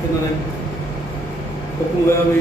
ਇਹਨਾਂ ਨੇ ਹੁਕਮ ਹੋਇਆ ਵੀ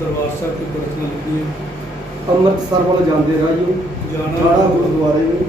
ਦਰਬਾਰ ਸਾਹਿਬ ਦੀ ਪ੍ਰਾਰਥਨਾ ਲਿਖਣੀ ਹੈ। ਅੰਮ੍ਰਿਤਸਰ ਵੱਲ ਜਾਂਦੇ ਰਾਹ ਜੀ ਜਾਣਾ ਗੁਰਦੁਆਰੇ ਨੂੰ।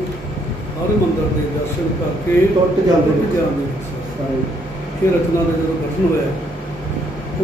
ਹਰ ਮੰਦਰ ਦੇ ਦਰਸ਼ਨ ਕਰਕੇ ਟੁੱਟ ਜਾਂਦੇ ਜਾਂਦੇ ਸਾਰੇ ਇਹ ਰਚਨਾ ਦਾ ਜਦੋਂ ਗਠਨ ਹੋਇਆ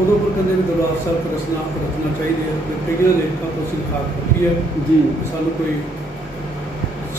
ਉਦੋਂ ਪਰ ਕਹਿੰਦੇ ਵੀ ਦਰਬਾਰ ਸਾਹਿਬ ਦੀ ਰਚਨਾ ਰਚਨਾ ਚਾਹੀਦੀ ਹੈ ਵੀ ਕਈਆਂ ਲੇਖਕਾਂ ਤੋਂ ਅਸੀਂ ਖਾਕ ਰੱਖੀ ਹੈ ਜੀ। ਸਾਨੂੰ ਕੋਈ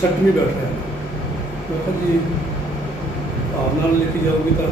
ਸੱਟ ਨਹੀਂ ਬੈਠ ਰਿਹਾ। ਮੈਂ ਕਿਹਾ ਜੀ ਭਾਵਨਾ ਨਾਲ ਲਿਖੀ ਜਾਊਗੀ ਤਾਂ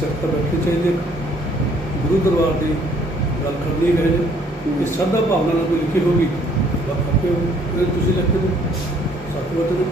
ਤਾਂ ਬੈਠਣੀ ਚਾਹੀਦੀ। ਹੈ ਗੁਰੂ ਦਰਬਾਰ ਦੀ ਗੱਲ ਕਰਨੀ ਹੈ ਕਿ ਸਦਾ ਭਾਵਨਾ ਨਾਲ ਕੋਈ ਲਿਖੀ ਹੋਗੀ ਫਿਰ ਤੁਸੀਂ ਲਿਖਦੇ ਹੋ ਸੱਤ ਵਚਨ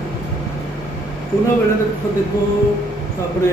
ਉਹਨਾਂ ਵੇਲੇ ਦੇ ਉੱਪਰ ਦੇਖੋ ਆਪਣੇ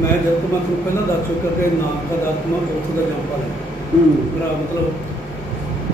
ਮੈਂ ਜਦ ਤੋਂ ਮੈਂ ਤੁਹਾਨੂੰ ਪਹਿਲਾਂ ਦੱਸ ਚੁੱਕਾ ਕਿ ਨਾਮ ਦਾ ਦਾਤਮਾ ਉੱਥੋਂ ਦਾ ਹੈ। ਹੂੰ। ਮੇਰਾ ਮਤਲਬ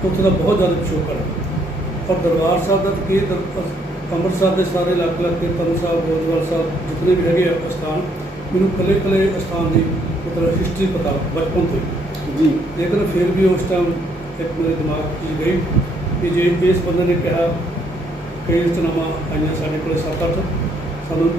ਉੱਥੇ ਦਾ ਬਹੁਤ ਜ਼ਿਆਦਾ ਪਿਛੋਕੜ ਹੈ। ਔਰ ਦਰਬਾਰ ਸਾਹਿਬ ਦਾ ਤਾਂ ਕੀ ਅੰਮ੍ਰਿਤਸਰ ਦੇ ਸਾਰੇ ਅਲੱਗ ਅਲੱਗ ਕੀਰਤਨ ਸਾਹਿਬ ਗੋਦਵਾਲ ਸਾਹਿਬ ਜਿਤਨੇ ਵੀ ਹੈਗੇ ਆ ਅਸਥਾਨ ਮੈਨੂੰ ਕੱਲੇ ਕੱਲੇ ਅਸਥਾਨ ਦੀ ਮਤਲਬ ਹਿਸਟਰੀ ਪਤਾ ਬਚਪਨ ਤੋਂ। ਜੀ। ਲੇਕਿਨ ਫਿਰ ਵੀ ਉਸ ਟਾਈਮ ਇੱਕ ਮੇਰੇ ਦਿਮਾਗ 'ਚ ਗਈ ਕਿ ਜੇ ਇਸ ਬੰਦੇ ਨੇ ਕਿਹਾ ਕਈ ਰਚਨਾਵਾਂ ਆਈਆਂ ਸਾਡੇ ਕੋਲੇ ਸੱਤ ਅੱਠ ਸਾਨੂੰ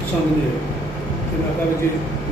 ਪਸੰਦ ਨਹੀਂ ਆਏ ਤੇ ਮੈਂ ਕਿਹਾ ਵੀ ਜੇ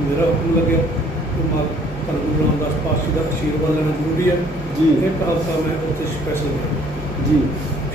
ਮੇਰਾ ਹੁਕਮ ਲੱਗਿਆ ਤੇ ਮੈਂ ਧੰਨ ਗੁਰੂ ਰਾਮਦਾਸ ਪਾਤਸ਼ਾਹ ਦਾ ਆਸ਼ੀਰਵਾਦ ਲੈਣਾ ਜ਼ਰੂਰੀ ਹੈ ਜੀ। ਇੱਕ ਹਫ਼ਤਾ ਮੈਂ ਉੱਥੇ ਸਪੈਸ਼ਲ ਗਿਆ ਜੀ।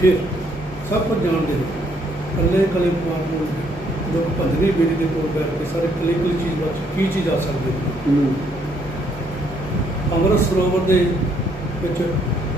ਫਿਰ ਸਭ ਕੁਝ ਜਾਣਦੇ ਨੇ। ਕੱਲੇ ਕੱਲੇ ਮਾਮੂਲ ਜੋ ਪੰਜਵੀਂ ਬੀੜੀ ਦੇ ਕੋਲ ਬੈਠ ਕੇ ਸਾਰੇ ਕੱਲੇ ਕੱਲੇ ਚੀਜ਼ ਵਿੱਚ ਕੀ ਚੀਜ਼ ਆ ਸਕਦੀ ਹੈ? ਅੰਮ੍ਰਿਤ ਸਰੋਵਰ ਦੇ ਵਿੱਚ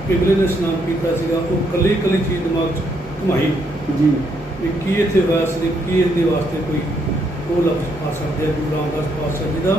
ਪਿਗਲੇ ਨੇ ਇਸ਼ਨਾਨ ਕੀਤਾ ਸੀਗਾ ਉਹ ਕੱਲੀ ਕੱਲੀ ਚੀਜ਼ ਦਿਮਾਗ 'ਚ ਘੁਮਾਈ। ਜੀ। ਵੀ ਕੀ ਇੱਥੇ ਸੀ ਕੀ ਇਹਦੇ ਵਾਸਤੇ ਕੋਈ ਉਹ ਲਫ਼ਜ਼ ਆ ਸਕਦੇ ਆ ਗੁਰੂ ਰਾਮਦਾਸ ਪਾਤਸ਼ਾਹ ਜੀ ਦਾ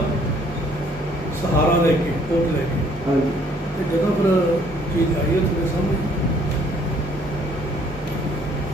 ਸਹਾਰਾ ਲੈ ਕੇ ਉਹ ਲੈ ਕੇ। ਹਾਂਜੀ। ਤੇ ਜਦੋਂ ਫਿਰ ਚੀਜ਼ ਆਈ ਹੈ ਤੁਹਾਡੇ ਸਾਹਮਣੇ?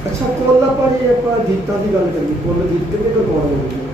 ਅੱਛਾ ਕੁੱਲ ਆਪਾਂ ਜੇ ਆਪਾਂ ਗੀਤਾਂ ਦੀ ਗੱਲ ਕਰੀਏ ਕੁੱਲ ਗੀਤ ਕਿੰਨੇ ਕੁ ਰਿਕਾਰਡ ਹੋ ਗਏ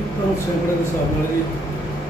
ਇੱਕ ਤਾਂ ਸੈਂਕੜੇ ਦੇ ਹਿਸਾਬ ਨਾਲ ਜੀ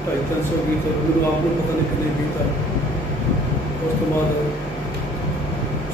ਤਿੰਨ ਸੌ ਗੀਤ ਮੈਨੂੰ ਆਪ ਨੂੰ ਪਤਾ ਨਹੀਂ ਕਿੰਨੇ ਗੀਤ ਆ। ਉਸ ਤੋਂ ਬਾਅਦ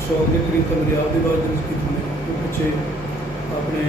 ਸੌ ਦੇ ਕਰੀਬ ਆਪ ਦੀ ਕੀਤੀ ਨੇ ਉਹ ਪਿੱਛੇ ਆਪਣੇ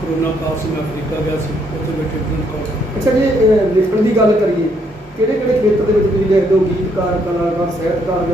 ਕਰੋਨਾ ਕਾਲ ਸੀ ਮੈਂ ਅਫਰੀਕਾ ਗਿਆ ਸੀ ਉੱਥੇ ਬੈਠੇ ਫਿਲਮ ਕਾਲ ਅੱਛਾ ਜੇ ਅਹ, ਲਿਖਣ ਦੀ ਗੱਲ ਕਰੀਏ ਕਿਹੜੇ ਕਿਹੜੇ ਖੇਤਰ ਦੇ ਵਿੱਚ ਤੁਸੀਂ ਲਿਖਦੇ ਹੋ? ਗੀਤਕਾਰ ਕਲਾਕਾਰ ਸਾਹਿਤਕਾਰ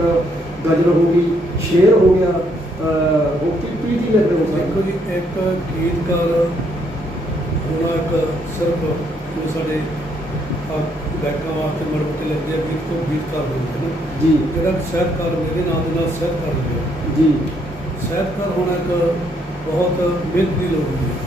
ਗਜ਼ਲ ਹੋ ਗਈ ਸ਼ੇਰ ਹੋ ਗਿਆ ਅਹ, ਹੋ ਕੀ ਕੀ ਕੀ ਲਿਖਦੇ ਹੋ? ਦੇਖੋ ਜੀ ਇੱਕ ਗੀਤਕਾਰ ਹੋਣਾ ਇੱਕ ਸਿਰਫ ਜੋ ਸਾਡੇ ਆ ਬੈਠਾਂ ਵਾਸਤੇ ਮੜ ਕੇ ਲੱਗਦੇ ਆ ਗੀਤ ਕੋ ਗੀਤਕਾਰ ਬੋਲਦੇ ਨੇ। ਜੀ। ਜਿਹੜਾ ਸਾਹਿਤਕਾਰ ਮੇਰੇ ਨਾਮ ਦੇ ਨਾਲ ਸਾਹਿਤਕਾਰ ਲੱਗਿਆ ਜੀ। ਸਾਹਿਤਕਾਰ ਹੋਣਾ ਇੱਕ ਬਹੁਤ ਮਿਹਨਤ ਲੋੜ ਹੁੰਦੀ ਹੈ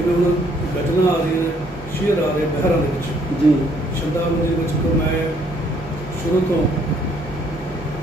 ਜਿਵੇਂ ਹੁਣ ਗਜ਼ਲਾਂ ਆ ਰਹੀਆਂ ਨੇ ਸ਼ੇਰ ਆ ਰਹੇ ਬਹਿਰਾਂ ਦੇ ਵਿੱਚ। ਜੀ। ਸ਼ਬਦਾਵਲੀ ਦੇ ਵਿੱਚ ਤੋਂ ਮੈਂ ਸ਼ੁਰੂ ਤੋਂ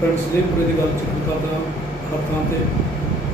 ਪਿੰਡ ਸਲੇਪੁਰੇ ਦੀ ਗੱਲ ਜ਼ਿਕਰ ਕਰਦਾ ਹਰ ਥਾਂ ਤੇ।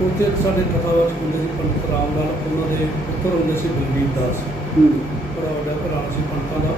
ਉੱਥੇ ਸਾਡੇ ਕਥਾਵਾਚ ਹੁੰਦੇ ਸੀ ਪੰਡਿਤ ਰਾਮ ਲਾਲ ਉਹਨਾਂ ਦੇ ਪੁੱਤਰ ਹੁੰਦੇ ਸੀ ਬਲਵੀਰ ਦਾਸ। ਹੂੰ। ਬੜਾ ਘਰਾਣਾ ਸੀ ਪੰਡਤਾਂ ਦਾ।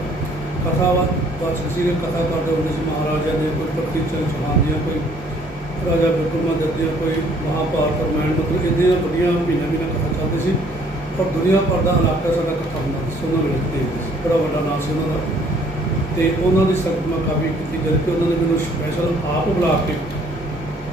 ਕਥਾਵਾਚ ਵਾਚਕ ਸੀਗੇ ਕਥਾ ਕਰਦੇ ਹੁੰਦੇ ਸੀ ਮਹਾਰਾਜਾ ਦੇ ਕੋਈ ਪ੍ਰਤੀ ਚੰਦ ਚੌਹਾਨ ਦੀਆਂ ਕੋਈ ਰਾਜਾ ਬਿਕਰਮਾਦਿੱਤ ਦੀਆਂ ਕੋਈ ਮਹਾਭਾਰਤ ਰਾਮਾਇਣ ਮਤਲਬ ਇਹਦੀਆਂ ਵੱਡੀਆਂ ਮਹੀਨਾ ਮਹੀਨਾ ਕਥਾ ਚੱਲਦੀ ਸੀ। ਪਰ ਦੁਨੀਆ ਭਰ ਦਾ ਇਲਾਕਾ ਸਾਡਾ ਇਕੱਠਾ ਹੁੰਦਾ ਸੀ ਉਹਨਾਂ ਵੇਲੇ ਦੇਖਦੇ ਸੀ। ਬੜਾ ਵੱਡਾ ਨਾਮ ਸੀ ਉਹਨਾਂ ਦਾ। ਤੇ ਉਹਨਾਂ ਦੀ ਸੰਗਤ ਮੈਂ ਕਾਫੀ ਕੀਤੀ ਜਦ ਕਿ ਉਹਨਾਂ ਨੇ ਮੈਨੂੰ ਸਪੈਸ਼ਲ ਆਪ ਬੁਲਾ ਕੇ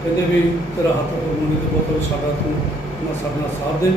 ਕਹਿੰਦੇ ਵੀ ਤੇਰਾ ਹੱਥ ਪਰਮੋਨੀ ਤੇ ਬਹੁਤ ਸਾਡਾ ਤੂੰ ਉਹਨਾਂ ਸਾਡੇ ਨਾਲ ਸਾਥ ਦੇ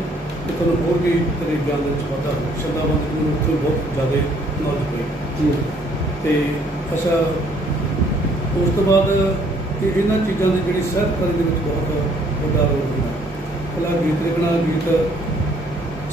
ਤੇ ਤੁਹਾਨੂੰ ਹੋਰ ਵੀ ਤੇਰੇ ਗਿਆਨ ਦੇ ਵਿੱਚ ਵਾਧਾ ਹੋ ਸ਼ਬਦਾਵੰਦ ਮੈਨੂੰ ਉੱਥੇ ਬਹੁਤ ਜ਼ਿਆਦਾ ਨੌਲੇਜ ਪਈ ਜੀ। ਤੇ ਅੱਛਾ ਉਸ ਤੋਂ ਬਾਅਦ ਇਹ ਇਹਨਾਂ ਚੀਜ਼ਾਂ ਦੀ ਜਿਹੜੀ ਸਾਹਿਤਕਾਰੀ ਦੇ ਵਿੱਚ ਬਹੁਤ ਵੱਡਾ ਰੋਲ ਹੁੰਦਾ। ਕਲਾ ਗੀਤ ਲਿਖਣਾ ਗੀਤ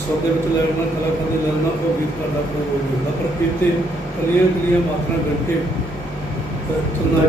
ਸੌਦੇ ਵਿੱਚ ਲੈਣਾ ਕਲਾਕਾਰ ਦੇ ਲੈਣਾ ਉਹ ਗੀਤ ਕਰਦਾ ਕੋਈ ਰੋਲ ਹੁੰਦਾ ਪਰ ਇੱਥੇ ਕਲੀਆਂ ਕਲੀਆਂ ਮਾਤਰਾ ਗਣ ਕੇ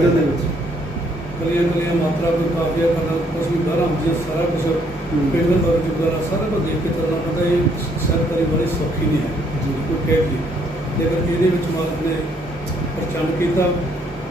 ਦੇ ਵਿੱਚ ਕਲੀਆਂ ਕਲੀਆਂ ਮਾਤਰਾ ਕੋਈ ਕਾਫੀਆ ਕਰਨਾ, ਕੁਛ ਵੀ ਬਾਰਾਂ ਹੁੰਦੀਆਂ, ਸਾਰਾ ਕੁਝ ਹੂੰ। ਪੇਮੈਂਟ ਜੁਗਾਰਾ ਸਾਰਾ ਕੁਝ ਦੇਖ ਕੇ ਚੱਲਣਾ ਪਤਾ ਇਹ ਸਰਕਾਰੀ ਬੜੀ ਸੌਖੀ ਨਹੀਂ ਹੈ, ਜੀ। ਕਹਿ ਦੀ ਲੇਕਿਨ ਇਹਦੇ ਵਿੱਚ ਮਾਲਕ ਨੇ ਪ੍ਰਚੰਡ ਕੀਤਾ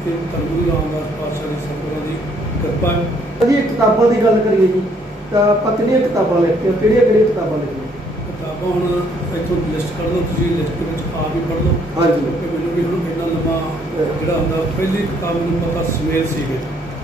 ਕਿ ਤੰਗੁਰੂ ਰਾਮਦਾਸ ਪਾਤਸ਼ਾਹ ਦੀ ਸਤਿਗੁਰਾਂ ਦੀ ਕਿਰਪਾ ਹੈ ਜੀ ਕਿਤਾਬਾਂ ਦੀ ਗੱਲ ਕਰੀਏ ਜੀ, ਤਾਂ ਪਤਨੀਆਂ ਕਿਤਾਬਾਂ ਲਿਖਦੇ ਹੋ ਕਿਹੜੀਆਂ ਕਿਹੜੀਆਂ ਕਿਤਾਬਾਂ ਲਿਖਦੇ ਕਿਤਾਬਾਂ ਹੁਣ ਇੱਥੋਂ ਲਿਸਟ ਕਰ ਲਓ ਤੁਸੀਂ ਲਿਸਟ ਦੇ ਵਿੱਚ ਆਪ ਹੀ ਪੜ੍ਹ ਲਓ। ਹਾਂਜੀ। ਕਿਉਂਕਿ ਮੈਨੂੰ ਵੀ ਹੁਣ ਇੰਨਾ ਲੰਮਾ ਜਿਹੜਾ ਹੁੰਦਾ ਪਹਿਲੀ ਕਿਤਾਬ ਮੈਨੂੰ ਪਤਾ ਸਮੇਲ ਸੀਗੇ।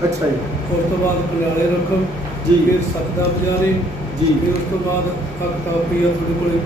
ਅੱਛਾ ਜੀ। ਉਸ ਤੋਂ ਬਾਅਦ ਕੰਡਾਲੇ ਰਕਮ ਜੀ। ਫਿਰ ਸਤਦਾ ਬਜਾਰੀ ਜੀ। ਫਿਰ ਉਸ ਤੋਂ ਬਾਅਦ ਆ ਤੁਹਾਡੇ ਕੋਲੇ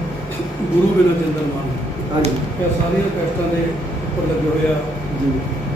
ਗੁਰੂ ਬਿਨਾਂ ਚੰਦਰ ਮਾਨ। ਹਾਂਜੀ। ਇਹ ਸਾਰੀਆਂ ਕੈਸਟਾਂ ਦੇ ਉੱਪਰ ਲੱਗੇ ਹੋਏ ਆ ਜੀ।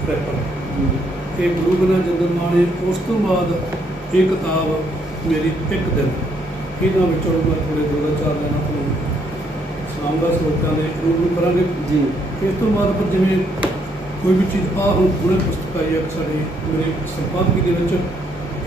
ਰੈਪਰ। ਜੀ। ਇਹ ਗੁਰੂ ਬਿਨਾਂ ਜਿੰਦਰ ਮਾਣੇ ਉਸ ਤੋਂ ਬਾਅਦ ਇਹ ਕਿਤਾਬ ਮੇਰੀ ਇੱਕ ਦਿਨ। ਇਹਨਾਂ ਵਿੱਚੋਂ ਮੈਂ ਥੋੜੇ ਦੋ ਦੋ ਚਾਰ ਲੈਣਾ ਤੁਹਾਨੂੰ ਸੁਣਾਉਂਗਾ ਸਰੋਤਾਂ ਦੇ ਰੂਬਰੂ ਕਰਾਂਗੇ। ਜੀ। ਇਸ ਤੋਂ ਬਾਅਦ ਫਿਰ ਜਿਵੇਂ ਕੋਈ ਵੀ ਚੀਜ਼ ਆ ਹੁਣ ਹੁਣੇ ਪੁਸਤਕ ਆਈ ਹੈ ਸਾਡੀ ਮੇਰੇ ਸੰਪਾਦਕੀ ਦੇ ਵਿੱਚ।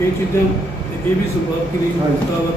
ਇਹ ਚੀਜ਼ਾਂ ਇਹ ਵੀ ਸੰਪਾਦਕੀ ਦੀ ਆ,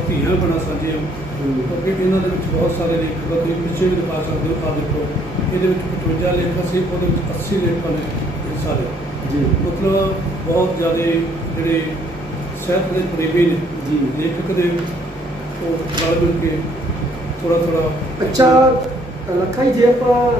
ਧੀਆਂ ਬਣਾ ਸਾਂਝੀਆਂ ਹਮ, ਕਿਉਂਕਿ ਇਹਨਾਂ ਦੇ ਵਿੱਚ ਬਹੁਤ ਸਾਰੇ ਲੇਖ ਦਾ ਤੁਸੀਂ ਪਿੱਛੇ ਵੀ ਦਿਖਾ ਸਕਦੇ ਹੋ ਆ ਦੇਖੋ। ਇਹਦੇ ਵਿੱਚ 55 ਲੇਖ ਸੀ ਉਹਦੇ ਵਿੱਚ 80 ਲੇਖਾਂ ਨੇ ਹਿੱਸਾ ਲਿਆ ਜੀ। ਮਤਲਬ ਬਹੁਤ ਜ਼ਿਆਦਾ ਜਿਹੜੇ ਸਾਹਿਤ ਦੇ ਪ੍ਰੇਮੀ ਨੇ। ਜੀ। ਲੇਖਕ ਦੇ ਉਹ ਨਾਲ ਮਿਲ ਕੇ ਥੋੜਾ ਥੋੜਾ ਅੱਛਾ ਲੱਖਾ ਜੀ ਜੇ ਆਪਾਂ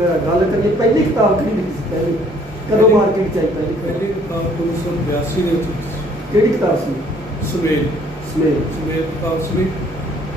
ਗੱਲ ਕਰੀਏ ਪਹਿਲੀ ਕਿਤਾਬ ਕਿਹੜੀ ਲਿਖੀ ਸੀ? ਪਹਿਲੀ ਕਦੋਂ ਮਾਰਕੀਟ ਚ ਆਈ ਪਹਿਲੀ? ਪਹਿਲੀ ਕਿਤਾਬ 1982 ਦੇ ਵਿੱਚ ਕਿਹੜੀ ਕਿਤਾਬ ਸੀ? ਸਵੇਲ ਸਮੇਲ। ਸਵੇਲ ਕਿਤਾਬ ਸੀ।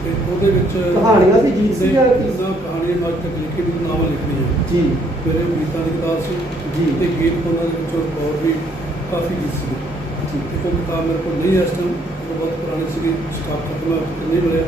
ਤੇ ਉਹਦੇ ਵਿੱਚ ਕਹਾਣੀਆਂ ਸੀ, ਗੀਤ ਸੀ ਜਾਂ ਕੀ? ਨਾ ਕਹਾਣੀਆਂ ਅੱਜ ਤੱਕ ਲਿਖੀ ਵੀ ਨਾਮ ਲਿਖਣੀ ਹੈ ਜੀ। ਮੇਰੇ ਗੀਤਾਂ ਦੀ ਕਿਤਾਬ ਸੀ। ਜੀ। ਤੇ ਗੀਤ ਉਹਨਾਂ ਦੇ ਵਿੱਚੋਂ ਹੋਰ ਵੀ ਕਾਫੀ ਗੀਤ ਸੀ। ਜੀ। ਤੇ ਉਹ ਕਿਤਾਬ ਮੇਰੇ ਕੋਲ ਨਹੀਂ ਹੈ ਇਸ ਟਾਈਮ ਬਹੁਤ ਪੁਰਾਣੀ ਸੀਗੀ ਸਟਾਕ ਮੈਂ ਨਹੀਂ ਮਿਲਿਆ।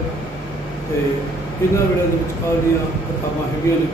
ਤੇ ਇਹਨਾਂ ਵੇਲੇ ਦੇ ਵਿੱਚ ਆ ਜਿਹੜੀਆਂ ਕਿਤਾਬਾਂ ਹੈਗੀਆਂ ਨੇ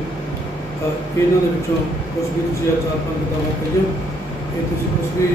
ਤਾਂ ਇਹਨਾਂ ਦੇ ਵਿੱਚੋਂ ਕੁਝ ਵੀ ਤੁਸੀਂ ਆਹ ਚਾਰ ਪੰਜ ਕਿਤਾਬਾਂ ਪੜ੍ਹੀਆਂ ਇਹ ਤੁਸੀਂ ਕੁਝ ਵੀ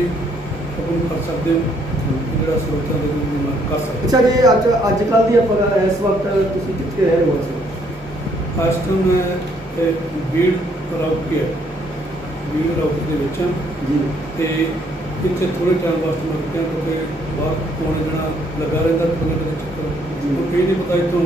ਹੁਕਮ ਕਰ ਸਕਦੇ ਹੋ ਕਿ ਜਿਹੜਾ ਸਰੋਤਾਂ ਦੇ ਨੂੰ ਮੈਂ ਕਰ ਸਕਦਾ। ਅੱਛਾ ਜੀ ਅੱਜ ਅੱਜ ਕੱਲ ਦੀ ਆਪਾਂ ਇਸ ਵਕਤ ਤੁਸੀਂ ਕਿੱਥੇ ਰਹਿ ਰਹੇ ਹੋ ਅੱਛਾ ਅੱਜ ਤੋਂ ਮੈਂ ਇਹ ਬੀੜ ਰੌਕ ਕੇ ਬੀੜ ਰੌਕ ਦੇ ਵਿੱਚ ਹਾਂ। ਜੀ। ਤੇ ਇੱਥੇ ਥੋੜੇ ਟਾਈਮ ਵਾਸਤੇ ਮੈਂ ਰੁਕਿਆ ਕਿਉਂਕਿ ਬਾਹਰ ਪੌਣੇ ਦਿਨਾਂ ਲੱਗਾ ਰਹਿੰਦਾ ਚੱਕਰ। ਜੀ। ਹੁਣ ਇਹ ਨਹੀਂ ਪਤਾ ਇੱਥੋਂ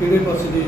ਕਿਹੜੇ ਪਾਸੇ ਦੀ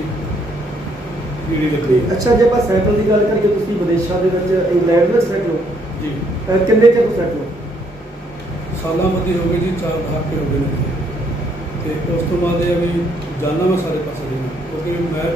ਬੀੜੀ ਲੱਗਣੀ ਹੈ? ਅੱਛਾ ਜੇ ਆਪਾਂ ਸੈਟਲ ਦੀ ਗੱਲ ਕਰੀਏ ਤੁਸੀਂ ਵਿਦੇਸ਼ਾਂ ਦੇ ਵਿੱਚ ਇੰਗਲੈਂਡ ਵਿੱਚ ਸੈਟਲ ਹੋ? ਜੀ। ਅਹ, ਕਿੰਨੇ ਚਿਰ ਤੋਂ ਸੈਟਲ ਹੋ? ਸਾਲਾਂ ਬੱਧੀ ਹੋ ਗਏ ਜੀ ਚਾਰ ਦਹਾਕੇ ਹੋ ਗਏ ਨੇ ਤੇ ਉਸ ਤੋਂ ਬਾਅਦ ਇਹ ਆ ਵੀ ਜਾਣਾ ਮੈਂ ਸਾਰੇ ਪਾਸੇ ਨਹੀਂ ਕਿਉਂਕਿ ਮੈਂ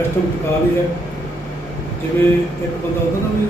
ਇਸ ਟਾਈਮ ਟਿਕਾ ਨਹੀਂ ਹੈ। ਜਿਵੇਂ ਇੱਕ ਬੰਦਾ ਹੁੰਦਾ ਨਾ ਵੀ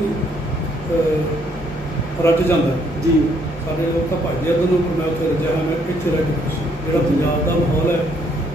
ਅਹ, ਰੱਜ ਜਾਂਦਾ। ਜੀ। ਸਾਡੇ ਲੋਕ ਤਾਂ ਭੱਜਦੇ ਆ ਦੋਨੋਂ ਪਰ ਮੈਂ ਉੱਥੇ ਰੱਜਿਆ ਮੈਂ ਇੱਥੇ ਰਹਿ ਕੇ ਖੁਸ਼ ਹਾਂ। ਜਿਹੜਾ ਪੰਜਾਬ ਦਾ ਮਾਹੌਲ ਹੈ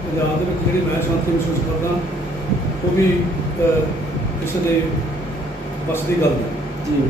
ਪੰਜਾਬ ਦੇ ਵਿੱਚ ਜਿਹੜੀ ਮੈਂ ਸ਼ਾਂਤੀ ਮਹਿਸੂਸ ਕਰਦਾ ਉਹ ਵੀ ਕਿਸੇ ਦੇ ਬਸ ਦੀ ਗੱਲ ਨਹੀਂ। ਜੀ।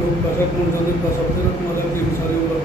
ਲੋਕ ਪੈਸਾ ਕਮਾਉਣ ਜਾਂਦੇ ਪੈਸਾ ਬਥੇਰਾ ਕਮਾਉਂਦਾ ਕਿ ਸਾਰੀ ਉਮਰ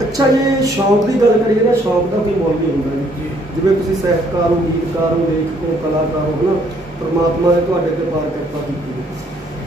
ਅੱਛਾ ਜੇ ਸ਼ੌਕ ਦੀ ਗੱਲ ਕਰੀਏ ਨਾ ਸ਼ੌਕ ਦਾ ਕੋਈ ਮੁੱਲ ਨਹੀਂ ਹੁੰਦਾ ਜੀ। ਜਿਵੇਂ ਤੁਸੀਂ ਸਾਹਿਤਕਾਰ ਹੋ ਗੀਤਕਾਰ ਹੋ ਲੇਖਕ ਹੋ ਕਲਾਕਾਰ ਹੋ ਹਨਾ? ਪ੍ਰਮਾਤਮਾ ਨੇ ਤੁਹਾਡੇ ਤੇ ਪਾਰ ਕਿਰਪਾ ਕੀਤੀ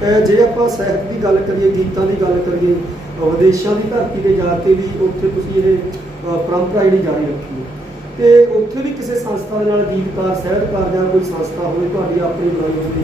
ਹੈ। ਜੇ ਆਪਾਂ ਸਾਹਿਤ ਦੀ ਗੱਲ ਕਰੀਏ ਗੀਤਾਂ ਦੀ ਗੱਲ ਕਰੀਏ ਵਿਦੇਸ਼ਾਂ ਦੀ ਧਰਤੀ ਤੇ ਜਾ ਕੇ ਵੀ ਉੱਥੇ ਤੁਸੀਂ ਇਹ ਪਰੰਪਰਾ ਜਿਹੜੀ ਜਾਰੀ ਰੱਖੀ ਹੈ ਤੇ ਉੱਥੇ ਵੀ ਕਿਸੇ ਸੰਸਥਾ ਦੇ ਨਾਲ ਗੀਤਕਾਰ ਸਾਹਿਤਕਾਰ ਜਾਂ ਕੋਈ ਸੰਸਥਾ ਹੋਵੇ ਤੁਹਾਡੀ ਆਪਣੀ ਬਣਾਈ ਹੋਵੇ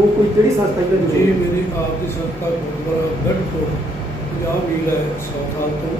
ਉਹ ਕੋਈ ਕਿਹੜੀ ਸੰਸਥਾ ਨਾਲ ਜੀ? ਮੇਰੀ ਆਪ ਦੀ ਸੰਸਥਾ ਗੁਰਦੁਆਰਾ ਗੜ੍ਹਪੁਰ ਪੰਜਾਬ ਵੀਲ ਹੈ ਸੌ ਸਾਲ ਤੋਂ।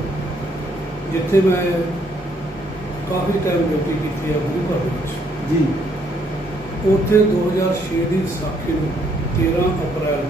ਜਿੱਥੇ ਮੈਂ ਕਾਫੀ ਟਾਈਮ ਡਿਊਟੀ ਕੀਤੀ ਹੈ ਗੁਰੂ ਘਰ ਵਿੱਚ। ਜੀ। ਉੱਥੇ 2006 ਦੀ ਵਿਸਾਖੀ ਨੂੰ 13 ਅਪ੍ਰੈਲ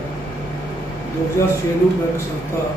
2006 ਨੂੰ ਮੈਂ ਇੱਕ ਸੰਸਥਾ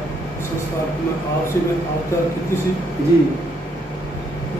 ਸੰਸਥਾਪਕ ਮੈਂ ਆਪ ਸੀ ਮੈਂ ਆਪ ਤਿਆਰ ਕੀਤੀ ਸੀ। ਜੀ।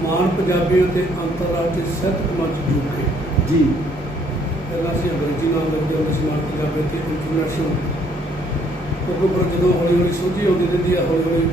ਮਾਨ ਪੰਜਾਬੀਆਂ ਤੇ ਅੰਤਰਰਾਸ਼ਟਰੀ ਸਾਹਿਤਕ ਮੰਚ ਜੁੜ ਕੇ। ਜੀ। ਪਹਿਲਾਂ ਅਸੀਂ ਅੰਗਰੇਜ਼ੀ ਨਾਮ ਲਿਖਦੇ ਹੁੰਦੇ ਸੀ ਮਾਨ ਪੰਜਾਬੀ ਤੇ ਇੰਟਰਨੈਸ਼ਨਲ ਕਿਉਂਕਿ ਪਰ ਜਦੋਂ ਹੌਲੀ ਹੌਲੀ ਸੋਝੀ ਆਉਂਦੀ ਰਹਿੰਦੀ ਆ ਹੌਲੀ ਹੌਲੀ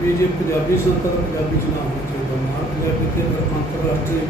ਵੀ ਜੇ ਪੰਜਾਬੀ ਤਾਂ ਪੰਜਾਬੀ ਚ ਨਾ ਹੋਣਾ ਚਾਹੀਦਾ ਮਾਨ ਪੰਜਾਬੀ ਤੇ ਅੰਤਰਰਾਸ਼ਟਰੀ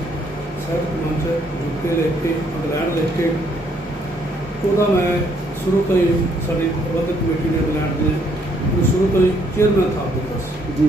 ਸਾਹਿਤਕ ਮੰਚ ਜੁੜ ਕੇ ਲੈ ਕੇ ਇੰਗਲੈਂਡ ਲੈ ਕੇ। ਉਹਦਾ ਮੈਂ ਸ਼ੁਰੂ ਤੋਂ ਹੀ ਸਾਡੀ ਪ੍ਰਬੰਧਕ ਕਮੇਟੀ ਨੇ ਇੰਗਲੈਂਡ ਨੇ ਮੈਨੂੰ ਸ਼ੁਰੂ ਤੋਂ ਹੀ ਚੇਅਰਮੈਨ ਥਾਪ ਦਿੱਤਾ ਸੀ। ਜੀ।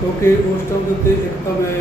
ਕਿਉਂਕਿ ਉਸ ਟਾਈਮ ਦੇ ਉੱਤੇ ਇੱਕ ਤਾਂ ਮੈਂ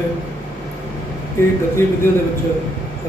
ਇਹ ਗਤੀਵਿਧੀਆਂ ਦੇ ਵਿੱਚ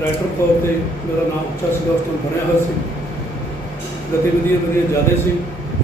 ਰਾਈਟਰ ਤੌਰ ਤੇ ਮੇਰਾ ਨਾਮ ਉੱਚਾ ਸੀਗਾ, ਉਸ ਟਾਈਮ ਬਣਿਆ ਹੋਇਆ ਸੀ। ਗਤੀਵਿਧੀਆਂ ਮੇਰੀਆਂ ਜ਼ਿਆਦਾ ਸੀ।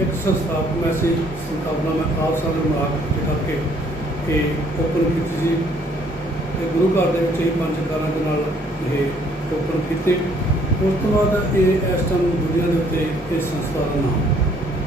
ਇੱਕ ਸੰਸਥਾਪਕ ਮੈਂ ਸੀ ਸੰਸਥਾਪਨਾ ਮੈਂ ਆਪ ਸਾਨੂੰ ਮਾਰਕ ਤੇ ਕਰਕੇ ਇਹ ਓਪਨ ਕੀਤੀ ਸੀ। ਤੇ ਗੁਰੂ ਘਰ ਦੇ ਵਿੱਚ ਹੀ ਪੰਜ ਕਾਰਾਂ ਦੇ ਨਾਲ ਇਹ ਓਪਨ ਕੀਤੇ। ਉਸ ਤੋਂ ਬਾਅਦ ਇਹ ਇਸ ਟਾਈਮ ਦੁਨੀਆ ਦੇ ਉੱਤੇ ਇਹ ਸੰਸਥਾ ਦਾ ਨਾਮ,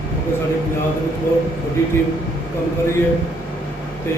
ਕਿਉਂਕਿ ਸਾਡੇ ਪੰਜਾਬ ਦੇ ਵਿੱਚ ਬਹੁਤ ਵੱਡੀ ਟੀਮ ਕੰਮ ਕਰ ਰਹੀ ਹੈ। ਤੇ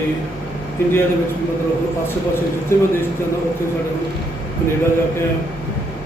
ਇੰਡੀਆ ਦੇ ਵਿੱਚ ਮਤਲਬ ਆਸੇ-ਪਾਸੇ ਜਿੱਥੇ ਮੈਂ ਦੇਸ਼ ਜਾਂਦਾ, ਉੱਥੇ ਸਾਡੇ ਹੁਣ ਕੈਨੇਡਾ ਜਾ ਕੇ ਆ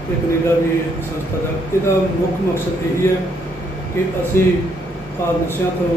ਤੇ ਕੈਨੇਡਾ ਦੀ ਸੰਸਥਾ ਦਾ ਇਹਦਾ ਮੁੱਖ ਮਕਸਦ ਇਹੀ ਹੈ ਕਿ ਅਸੀਂ ਆ ਨਸ਼ਿਆਂ ਤੋਂ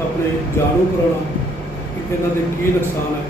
ਆਪਣੇ ਜਾਣੂ ਕਰਾਉਣਾ, ਕਿ ਇਹਨਾਂ ਦੇ ਕੀ ਨੁਕਸਾਨ ਹੈ।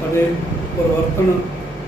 ਸਾਡੇ ਪਰਿਵਰਤਨ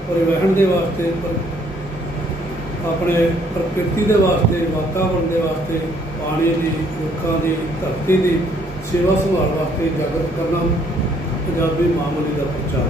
ਪਰਿਵਹਿਣ ਦੇ ਵਾਸਤੇ ਆਪਣੇ ਪ੍ਰਕਿਰਤੀ ਦੇ ਵਾਸਤੇ ਵਾਤਾਵਰਣ ਦੇ ਵਾਸਤੇ, ਪਾਣੀ ਦੀ ਰੁੱਖਾਂ ਦੀ, ਧਰਤੀ ਦੀ ਸੇਵਾ ਸੰਭਾਲ ਵਾਸਤੇ ਜਾਗਰੂਕ ਕਰਨਾ। ਪੰਜਾਬੀ ਮਾਮੂਲੀ ਦਾ ਪ੍ਰਚਾਰ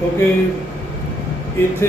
ਕਿਉਂਕਿ ਇੱਥੇ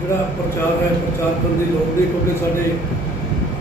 ਜਿਹੜਾ ਪ੍ਰਚਾਰ ਹੈ ਪ੍ਰਚਾਰ ਕਰਨ ਦੀ ਲੋੜ ਨਹੀਂ ਕਿਉਂਕਿ ਸਾਡੇ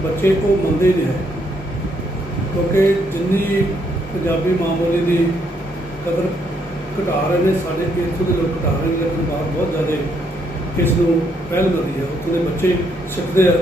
ਬੱਚੇ ਉਹ ਮੰਨਦੇ ਹੈ ਕਿਉਂਕਿ ਜਿੰਨੀ ਪੰਜਾਬੀ ਮਾਮੂਲੀ ਦੀ ਕਦਰ ਘਟਾ ਰਹੇ ਨੇ ਸਾਡੇ ਇੱਥੋਂ ਦੇ ਲੋਕ ਘਟਾ ਰਹੇ ਨੇ ਲੇਕਿਨ ਬਾਹਰ ਬਹੁਤ ਜ਼ਿਆਦਾ ਇਸ ਨੂੰ ਪਹਿਲ ਮਿਲਦੀ ਹੈ ਉੱਥੋਂ ਦੇ ਬੱਚੇ ਸਿੱਖਦੇ ਆ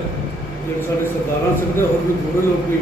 ਜਿਹੜੇ ਸਾਡੇ ਸਰਦਾਰਾਂ ਸਿੱਖਦੇ ਹੋਰ ਵੀ ਦੂਰੇ ਲੋਕ ਵੀ।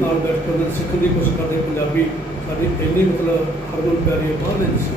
ਨਾਲ ਬੈਠ ਕੇ ਨੂੰ ਸਿੱਖਣ ਦੀ ਕੋਸ਼ਿਸ਼ ਕਰਦੇ ਪੰਜਾਬੀ ਸਾਡੀ ਇੰਨੀ ਮਤਲਬ ਹਰਮਨ ਪਿਆਰੀ ਹੈ ਬਾਹਰ ਦੇ ਦੇਸ਼ਾਂ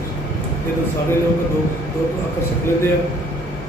ਜਦੋਂ ਸਾਡੇ ਲੋਕ ਦੋ ਦੋ ਅੱਖਰ ਸਿੱਖ ਲੈਂਦੇ ਆ।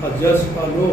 ਅਜਸ ਪਾਲੋ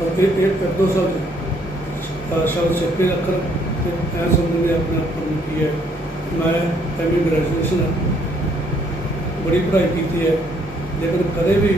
ਪਰ ਇਹ ਇਹ ਇੱਕ ਦੋ ਸਾਲ ਸ਼ਬਦ ਸਿੱਖ ਕੇ ਅੱਖਰ ਤੇ ਐ ਸਮਝਦੇ ਆਪਣੇ ਆਪ ਨੂੰ ਕੀ ਹੈ। ਮੈਂ ਐਮਏ ਗ੍ਰੈਜੂਏਸ਼ਨ ਬੜੀ ਪੜ੍ਹਾਈ ਕੀਤੀ ਹੈ। ਲੇਕਿਨ ਕਦੇ ਵੀ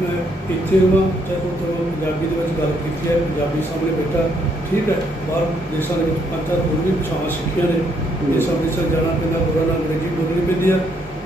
ਮੈਂ ਇੱਥੇ ਹਾਂ ਚਾਹੇ ਉੱਥੇ ਹਾਂ ਪੰਜਾਬੀ ਦੇ ਵਿੱਚ ਗੱਲ ਕੀਤੀ ਹੈ। ਪੰਜਾਬੀ ਸਾਹਮਣੇ ਬੈਠਾ। ਠੀਕ ਹੈ। ਬਾਹਰ ਦੇਸ਼ਾਂ ਦੇ ਵਿੱਚ ਪੰਜ ਹੋਰ ਵੀ ਭਾਸ਼ਾਵਾਂ ਸਿੱਖੀਆਂ ਨੇ। ਸਭ ਦੇਸ਼ਾਂ ਜਾਣਾ ਪੈਂਦਾ ਬੋਲਣਾ ਨਾਲ ਅੰਗਰੇਜ਼ੀ ਬੋਲਣੀ ਪੈਂਦੀ ਆ।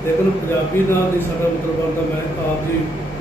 ਲੇਕਿਨ ਪੰਜਾਬੀ ਨਾਲ ਦੀ ਸਾਡਾ ਮਤਲਬ ਬਣਦਾ ਮੈਂ ਆਪ ਜੀ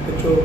ਪਿੱਛੋਂ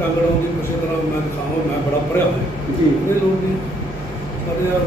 ਟੰਗ ਅੜਾਉਣ ਦੀ ਕੋਸ਼ਿਸ਼ ਕਰਾਂ ਮੈਂ ਦਿਖਾਵਾਂ ਮੈਂ ਬੜਾ ਪੜ੍ਹਿਆ ਹੋਇਆ। ਜੀ। ਇਹ ਲੋਕ ਵੀ ਸਾਡੇ ਆ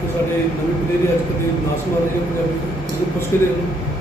ਕਿ ਸਾਡੇ ਨਵੀਂ ਪੀੜ੍ਹੀ ਦੇ ਅੱਜ ਕੱਲ੍ਹ ਦੀ ਨਾਸ ਮਾਰ ਰਹੀ ਹੈ ਪੰਜਾਬੀ ਦੀ, ਤੁਸੀਂ ਪੁੱਛ ਕੇ ਲਓ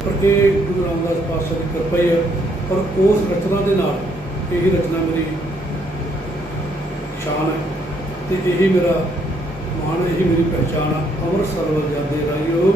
ਪਰ ਇਹ ਗੁਰੂ ਰਾਮਦਾਸ ਪਾਤਸ਼ਾਹ ਦੀ ਕਿਰਪਾ ਹੀ ਹੈ ਪਰ ਉਸ ਰਚਨਾ ਦੇ ਨਾਲ ਇਹੀ ਰਚਨਾ ਮੇਰੀ ਸ਼ਾਨ ਹੈ। ਤੇ ਇਹੀ ਮੇਰਾ ਮਾਣ ਇਹੀ ਮੇਰੀ ਪਹਿਚਾਣ ਆ ਅੰਮ੍ਰਿਤਸਰ ਵੱਲ ਜਾਂਦੇ ਰਾਈਓ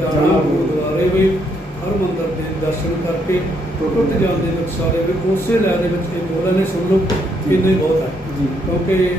ਜਾਣਾ ਗੁਰਦੁਆਰੇ ਵੀ ਹਰ ਮੰਦਰ ਦੇ ਦਰਸ਼ਨ ਕਰਕੇ ਟੁੱਟ ਜਾਂਦੇ ਨੇ ਸਾਰੇ ਵੀ ਉਸੇ ਲੈ ਦੇ ਵਿੱਚ ਇਹ ਬੋਲਾਂ ਨੇ ਸਮਝੋ ਕਿੰਨੇ ਬਹੁਤ ਹੈ ਜੀ। ਕਿਉਂਕਿ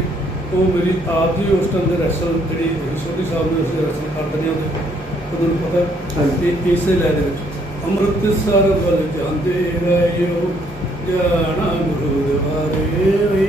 ਉਹ ਮੇਰੀ ਆਪ ਦੀ ਉਸ ਟਾਈਮ ਦੇ ਰੈਸਲ ਜਿਹੜੀ ਛੋਟੀ ਸਾਹਿਬ ਨੇ ਅਸੀਂ ਰੈਸਲ ਕਰਦੇ ਨੇ ਉਹਦੇ। ਉਹਨਾਂ ਪਤਾ। ਕਿ ਇਸੇ ਲੈ ਦੇ ਵਿੱਚ। ਅੰਮ੍ਰਿਤਸਰ ਵੱਲ ਜਾਂਦੇ ਰਹਿਓ ਜਾਣਾ ਗੁਰਦੁਆਰੇ ਵੀ।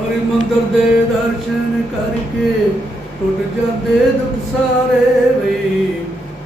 ਹਰੀ ਮੰਦਰ ਦੇ ਦਰਸ਼ਨ ਕਰਕੇ ਟੁੱਟ ਜਾਂਦੇ ਦੁੱਖ ਸਾਰੇ ਵੀ।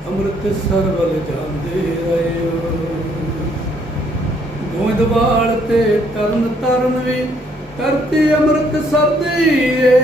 ਅੰਮ੍ਰਿਤਸਰ ਵੱਲ ਜਾਂਦੇ ਰਹਿਓ ਗੋਇੰਦਵਾਲ ਤੇ ਤਰਨ ਤਰਨ ਵੀ ਕਰਤੀ ਅੰਮ੍ਰਿਤ ਸਬਦੀ ਏ।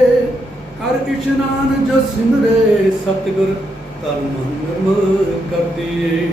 ਕਰ ਇਸ਼ਨਾਨ ਜੋ ਸਿਮਰੇ, ਸਤਿਗੁਰ ਤਨ ਮਨ ਨਿਰਮਲ ਕਰਦੀ ਏ।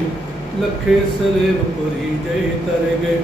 ਲੱਖੇ ਸਲੇਮ ਪੁਰੀ ਜੈ ਤਰ ਗਏ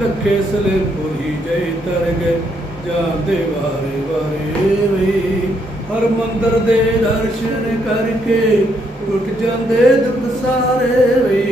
ਲੱਖੇ ਸਲੇਮ ਪੁਰੀ ਜੈ ਤਰ ਗਏ ਜਾਂਦੇ ਵਾਰੇ ਵਾਰੇ ਵੀ। ਹਰ ਮੰਦਰ ਦੇ ਦਰਸ਼ਨ ਕਰਕੇ ਟੁੱਟ ਜਾਂਦੇ ਦੁੱਖ ਸਾਰੇ ਵੀ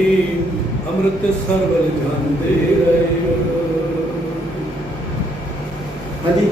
ਅੰਮ੍ਰਿਤਸਰ ਵੱਲ ਜਾਂਦੇ ਰਹੇ। ਹਾਂਜੀ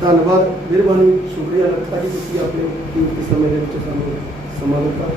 ਧੰਨਵਾਦ ਮਿਹਰਬਾਨੀ ਸ਼ੁਕਰੀਆ ਲੱਖਾ ਜੀ ਤੁਸੀਂ ਆਪਣੇ ਕੀਮਤੀ ਸਮੇਂ ਦੇ ਵਿੱਚ ਸਾਨੂੰ ਸਮਾਂ ਦਿੱਤਾ।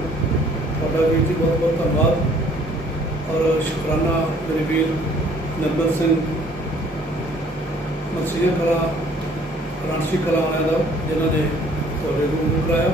ਤੁਹਾਡਾ ਵੀਰ ਜੀ ਬਹੁਤ ਬਹੁਤ ਧੰਨਵਾਦ। ਔਰ ਸ਼ੁਕਰਾਨਾ ਮੇਰੇ ਵੀਰ ਨਰਮਲ ਸਿੰਘ ਮਸੀਹਾ ਕਲਾ ਰਾਂਸ਼ੀ ਕਲਾ ਵਾਲਿਆਂ ਦਾ ਜਿਨ੍ਹਾਂ ਨੇ ਤੁਹਾਡੇ ਨੂੰ ਕਰਾਇਆ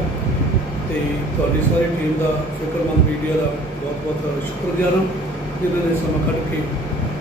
ਤੇ ਤੁਹਾਡੀ ਸਾਰੀ ਟੀਮ ਦਾ ਫਿਕਰਮੰਦ ਮੀਡੀਆ ਦਾ ਬਹੁਤ ਬਹੁਤ ਸ਼ੁਕਰਗੁਜ਼ਾਰ ਜਿਨ੍ਹਾਂ ਨੇ ਸਮਾਂ ਕੱਢ ਕੇ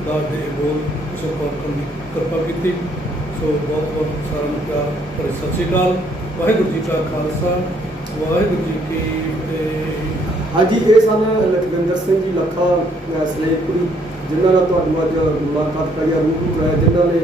ਦਾਸ ਦੇ ਬੋਲ ਸੁਪਰ ਕਰਨ ਦੀ ਕਿਰਪਾ ਕੀਤੀ। ਸੋ ਬਹੁਤ ਬਹੁਤ ਸਾਰਿਆਂ ਨੂੰ ਪਿਆਰ ਭਰੀ ਸਤਿ ਸ਼੍ਰੀ ਅਕਾਲ। ਵਾਹਿਗੁਰੂ ਜੀ ਕਾ ਖਾਲਸਾ, ਵਾਹਿਗੁਰੂ ਜੀ ਕੀ ਫਤਿਹ। ਹਾਂਜੀ, ਇਹ ਸਨ ਲਖਵਿੰਦਰ ਸਿੰਘ ਜੀ ਲੱਖਾ, ਅਹ ਸਲੇਪੁਰੀ ਜਿਨ੍ਹਾਂ ਨਾਲ ਤੁਹਾਨੂੰ ਅੱਜ ਮੁਲਾਕਾਤ ਕਰੀ ਆ, ਰੂਬਰੂ ਕਰਾਇਆ, ਜਿਨ੍ਹਾਂ ਨੇ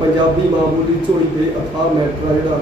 ਪੰਜਾਬੀ ਮਾਂ ਬੋਲੀ ਝੋਲੀ ਦੇ ਅਥਾਹ ਮੈਟਰ ਆ ਜਿਹੜਾ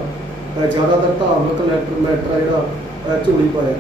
ਜ਼ਿਆਦਾਤਰ ਧਾਰਮਿਕ ਲੈਟਰ ਮੈਟਰ ਆ ਜਿਹੜਾ ਝੋਲੀ ਪਾਇਆ।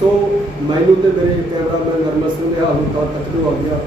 ਸੋ ਮੈਨੂੰ ਤੇ ਮੇਰੇ ਕੈਮਰਾਮੈਨ ਨਰਮਲ ਸਿੰਘ ਦੇ ਹਾਲ ਤੱਕ ਤੱਕ ਨੂੰ ਆ ਗਿਆ।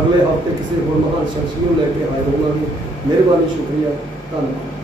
ਅਗਲੇ ਹਫ਼ਤੇ ਕਿਸੇ ਹੋਰ ਮਹਾਨ ਸ਼ਖਸ ਨੂੰ ਲੈ ਕੇ ਆਏ ਹੋਵਾਂਗੇ। ਮਿਹਰਬਾਨੀ, ਸ਼ੁਕਰੀਆ। ਧੰਨਵਾਦ।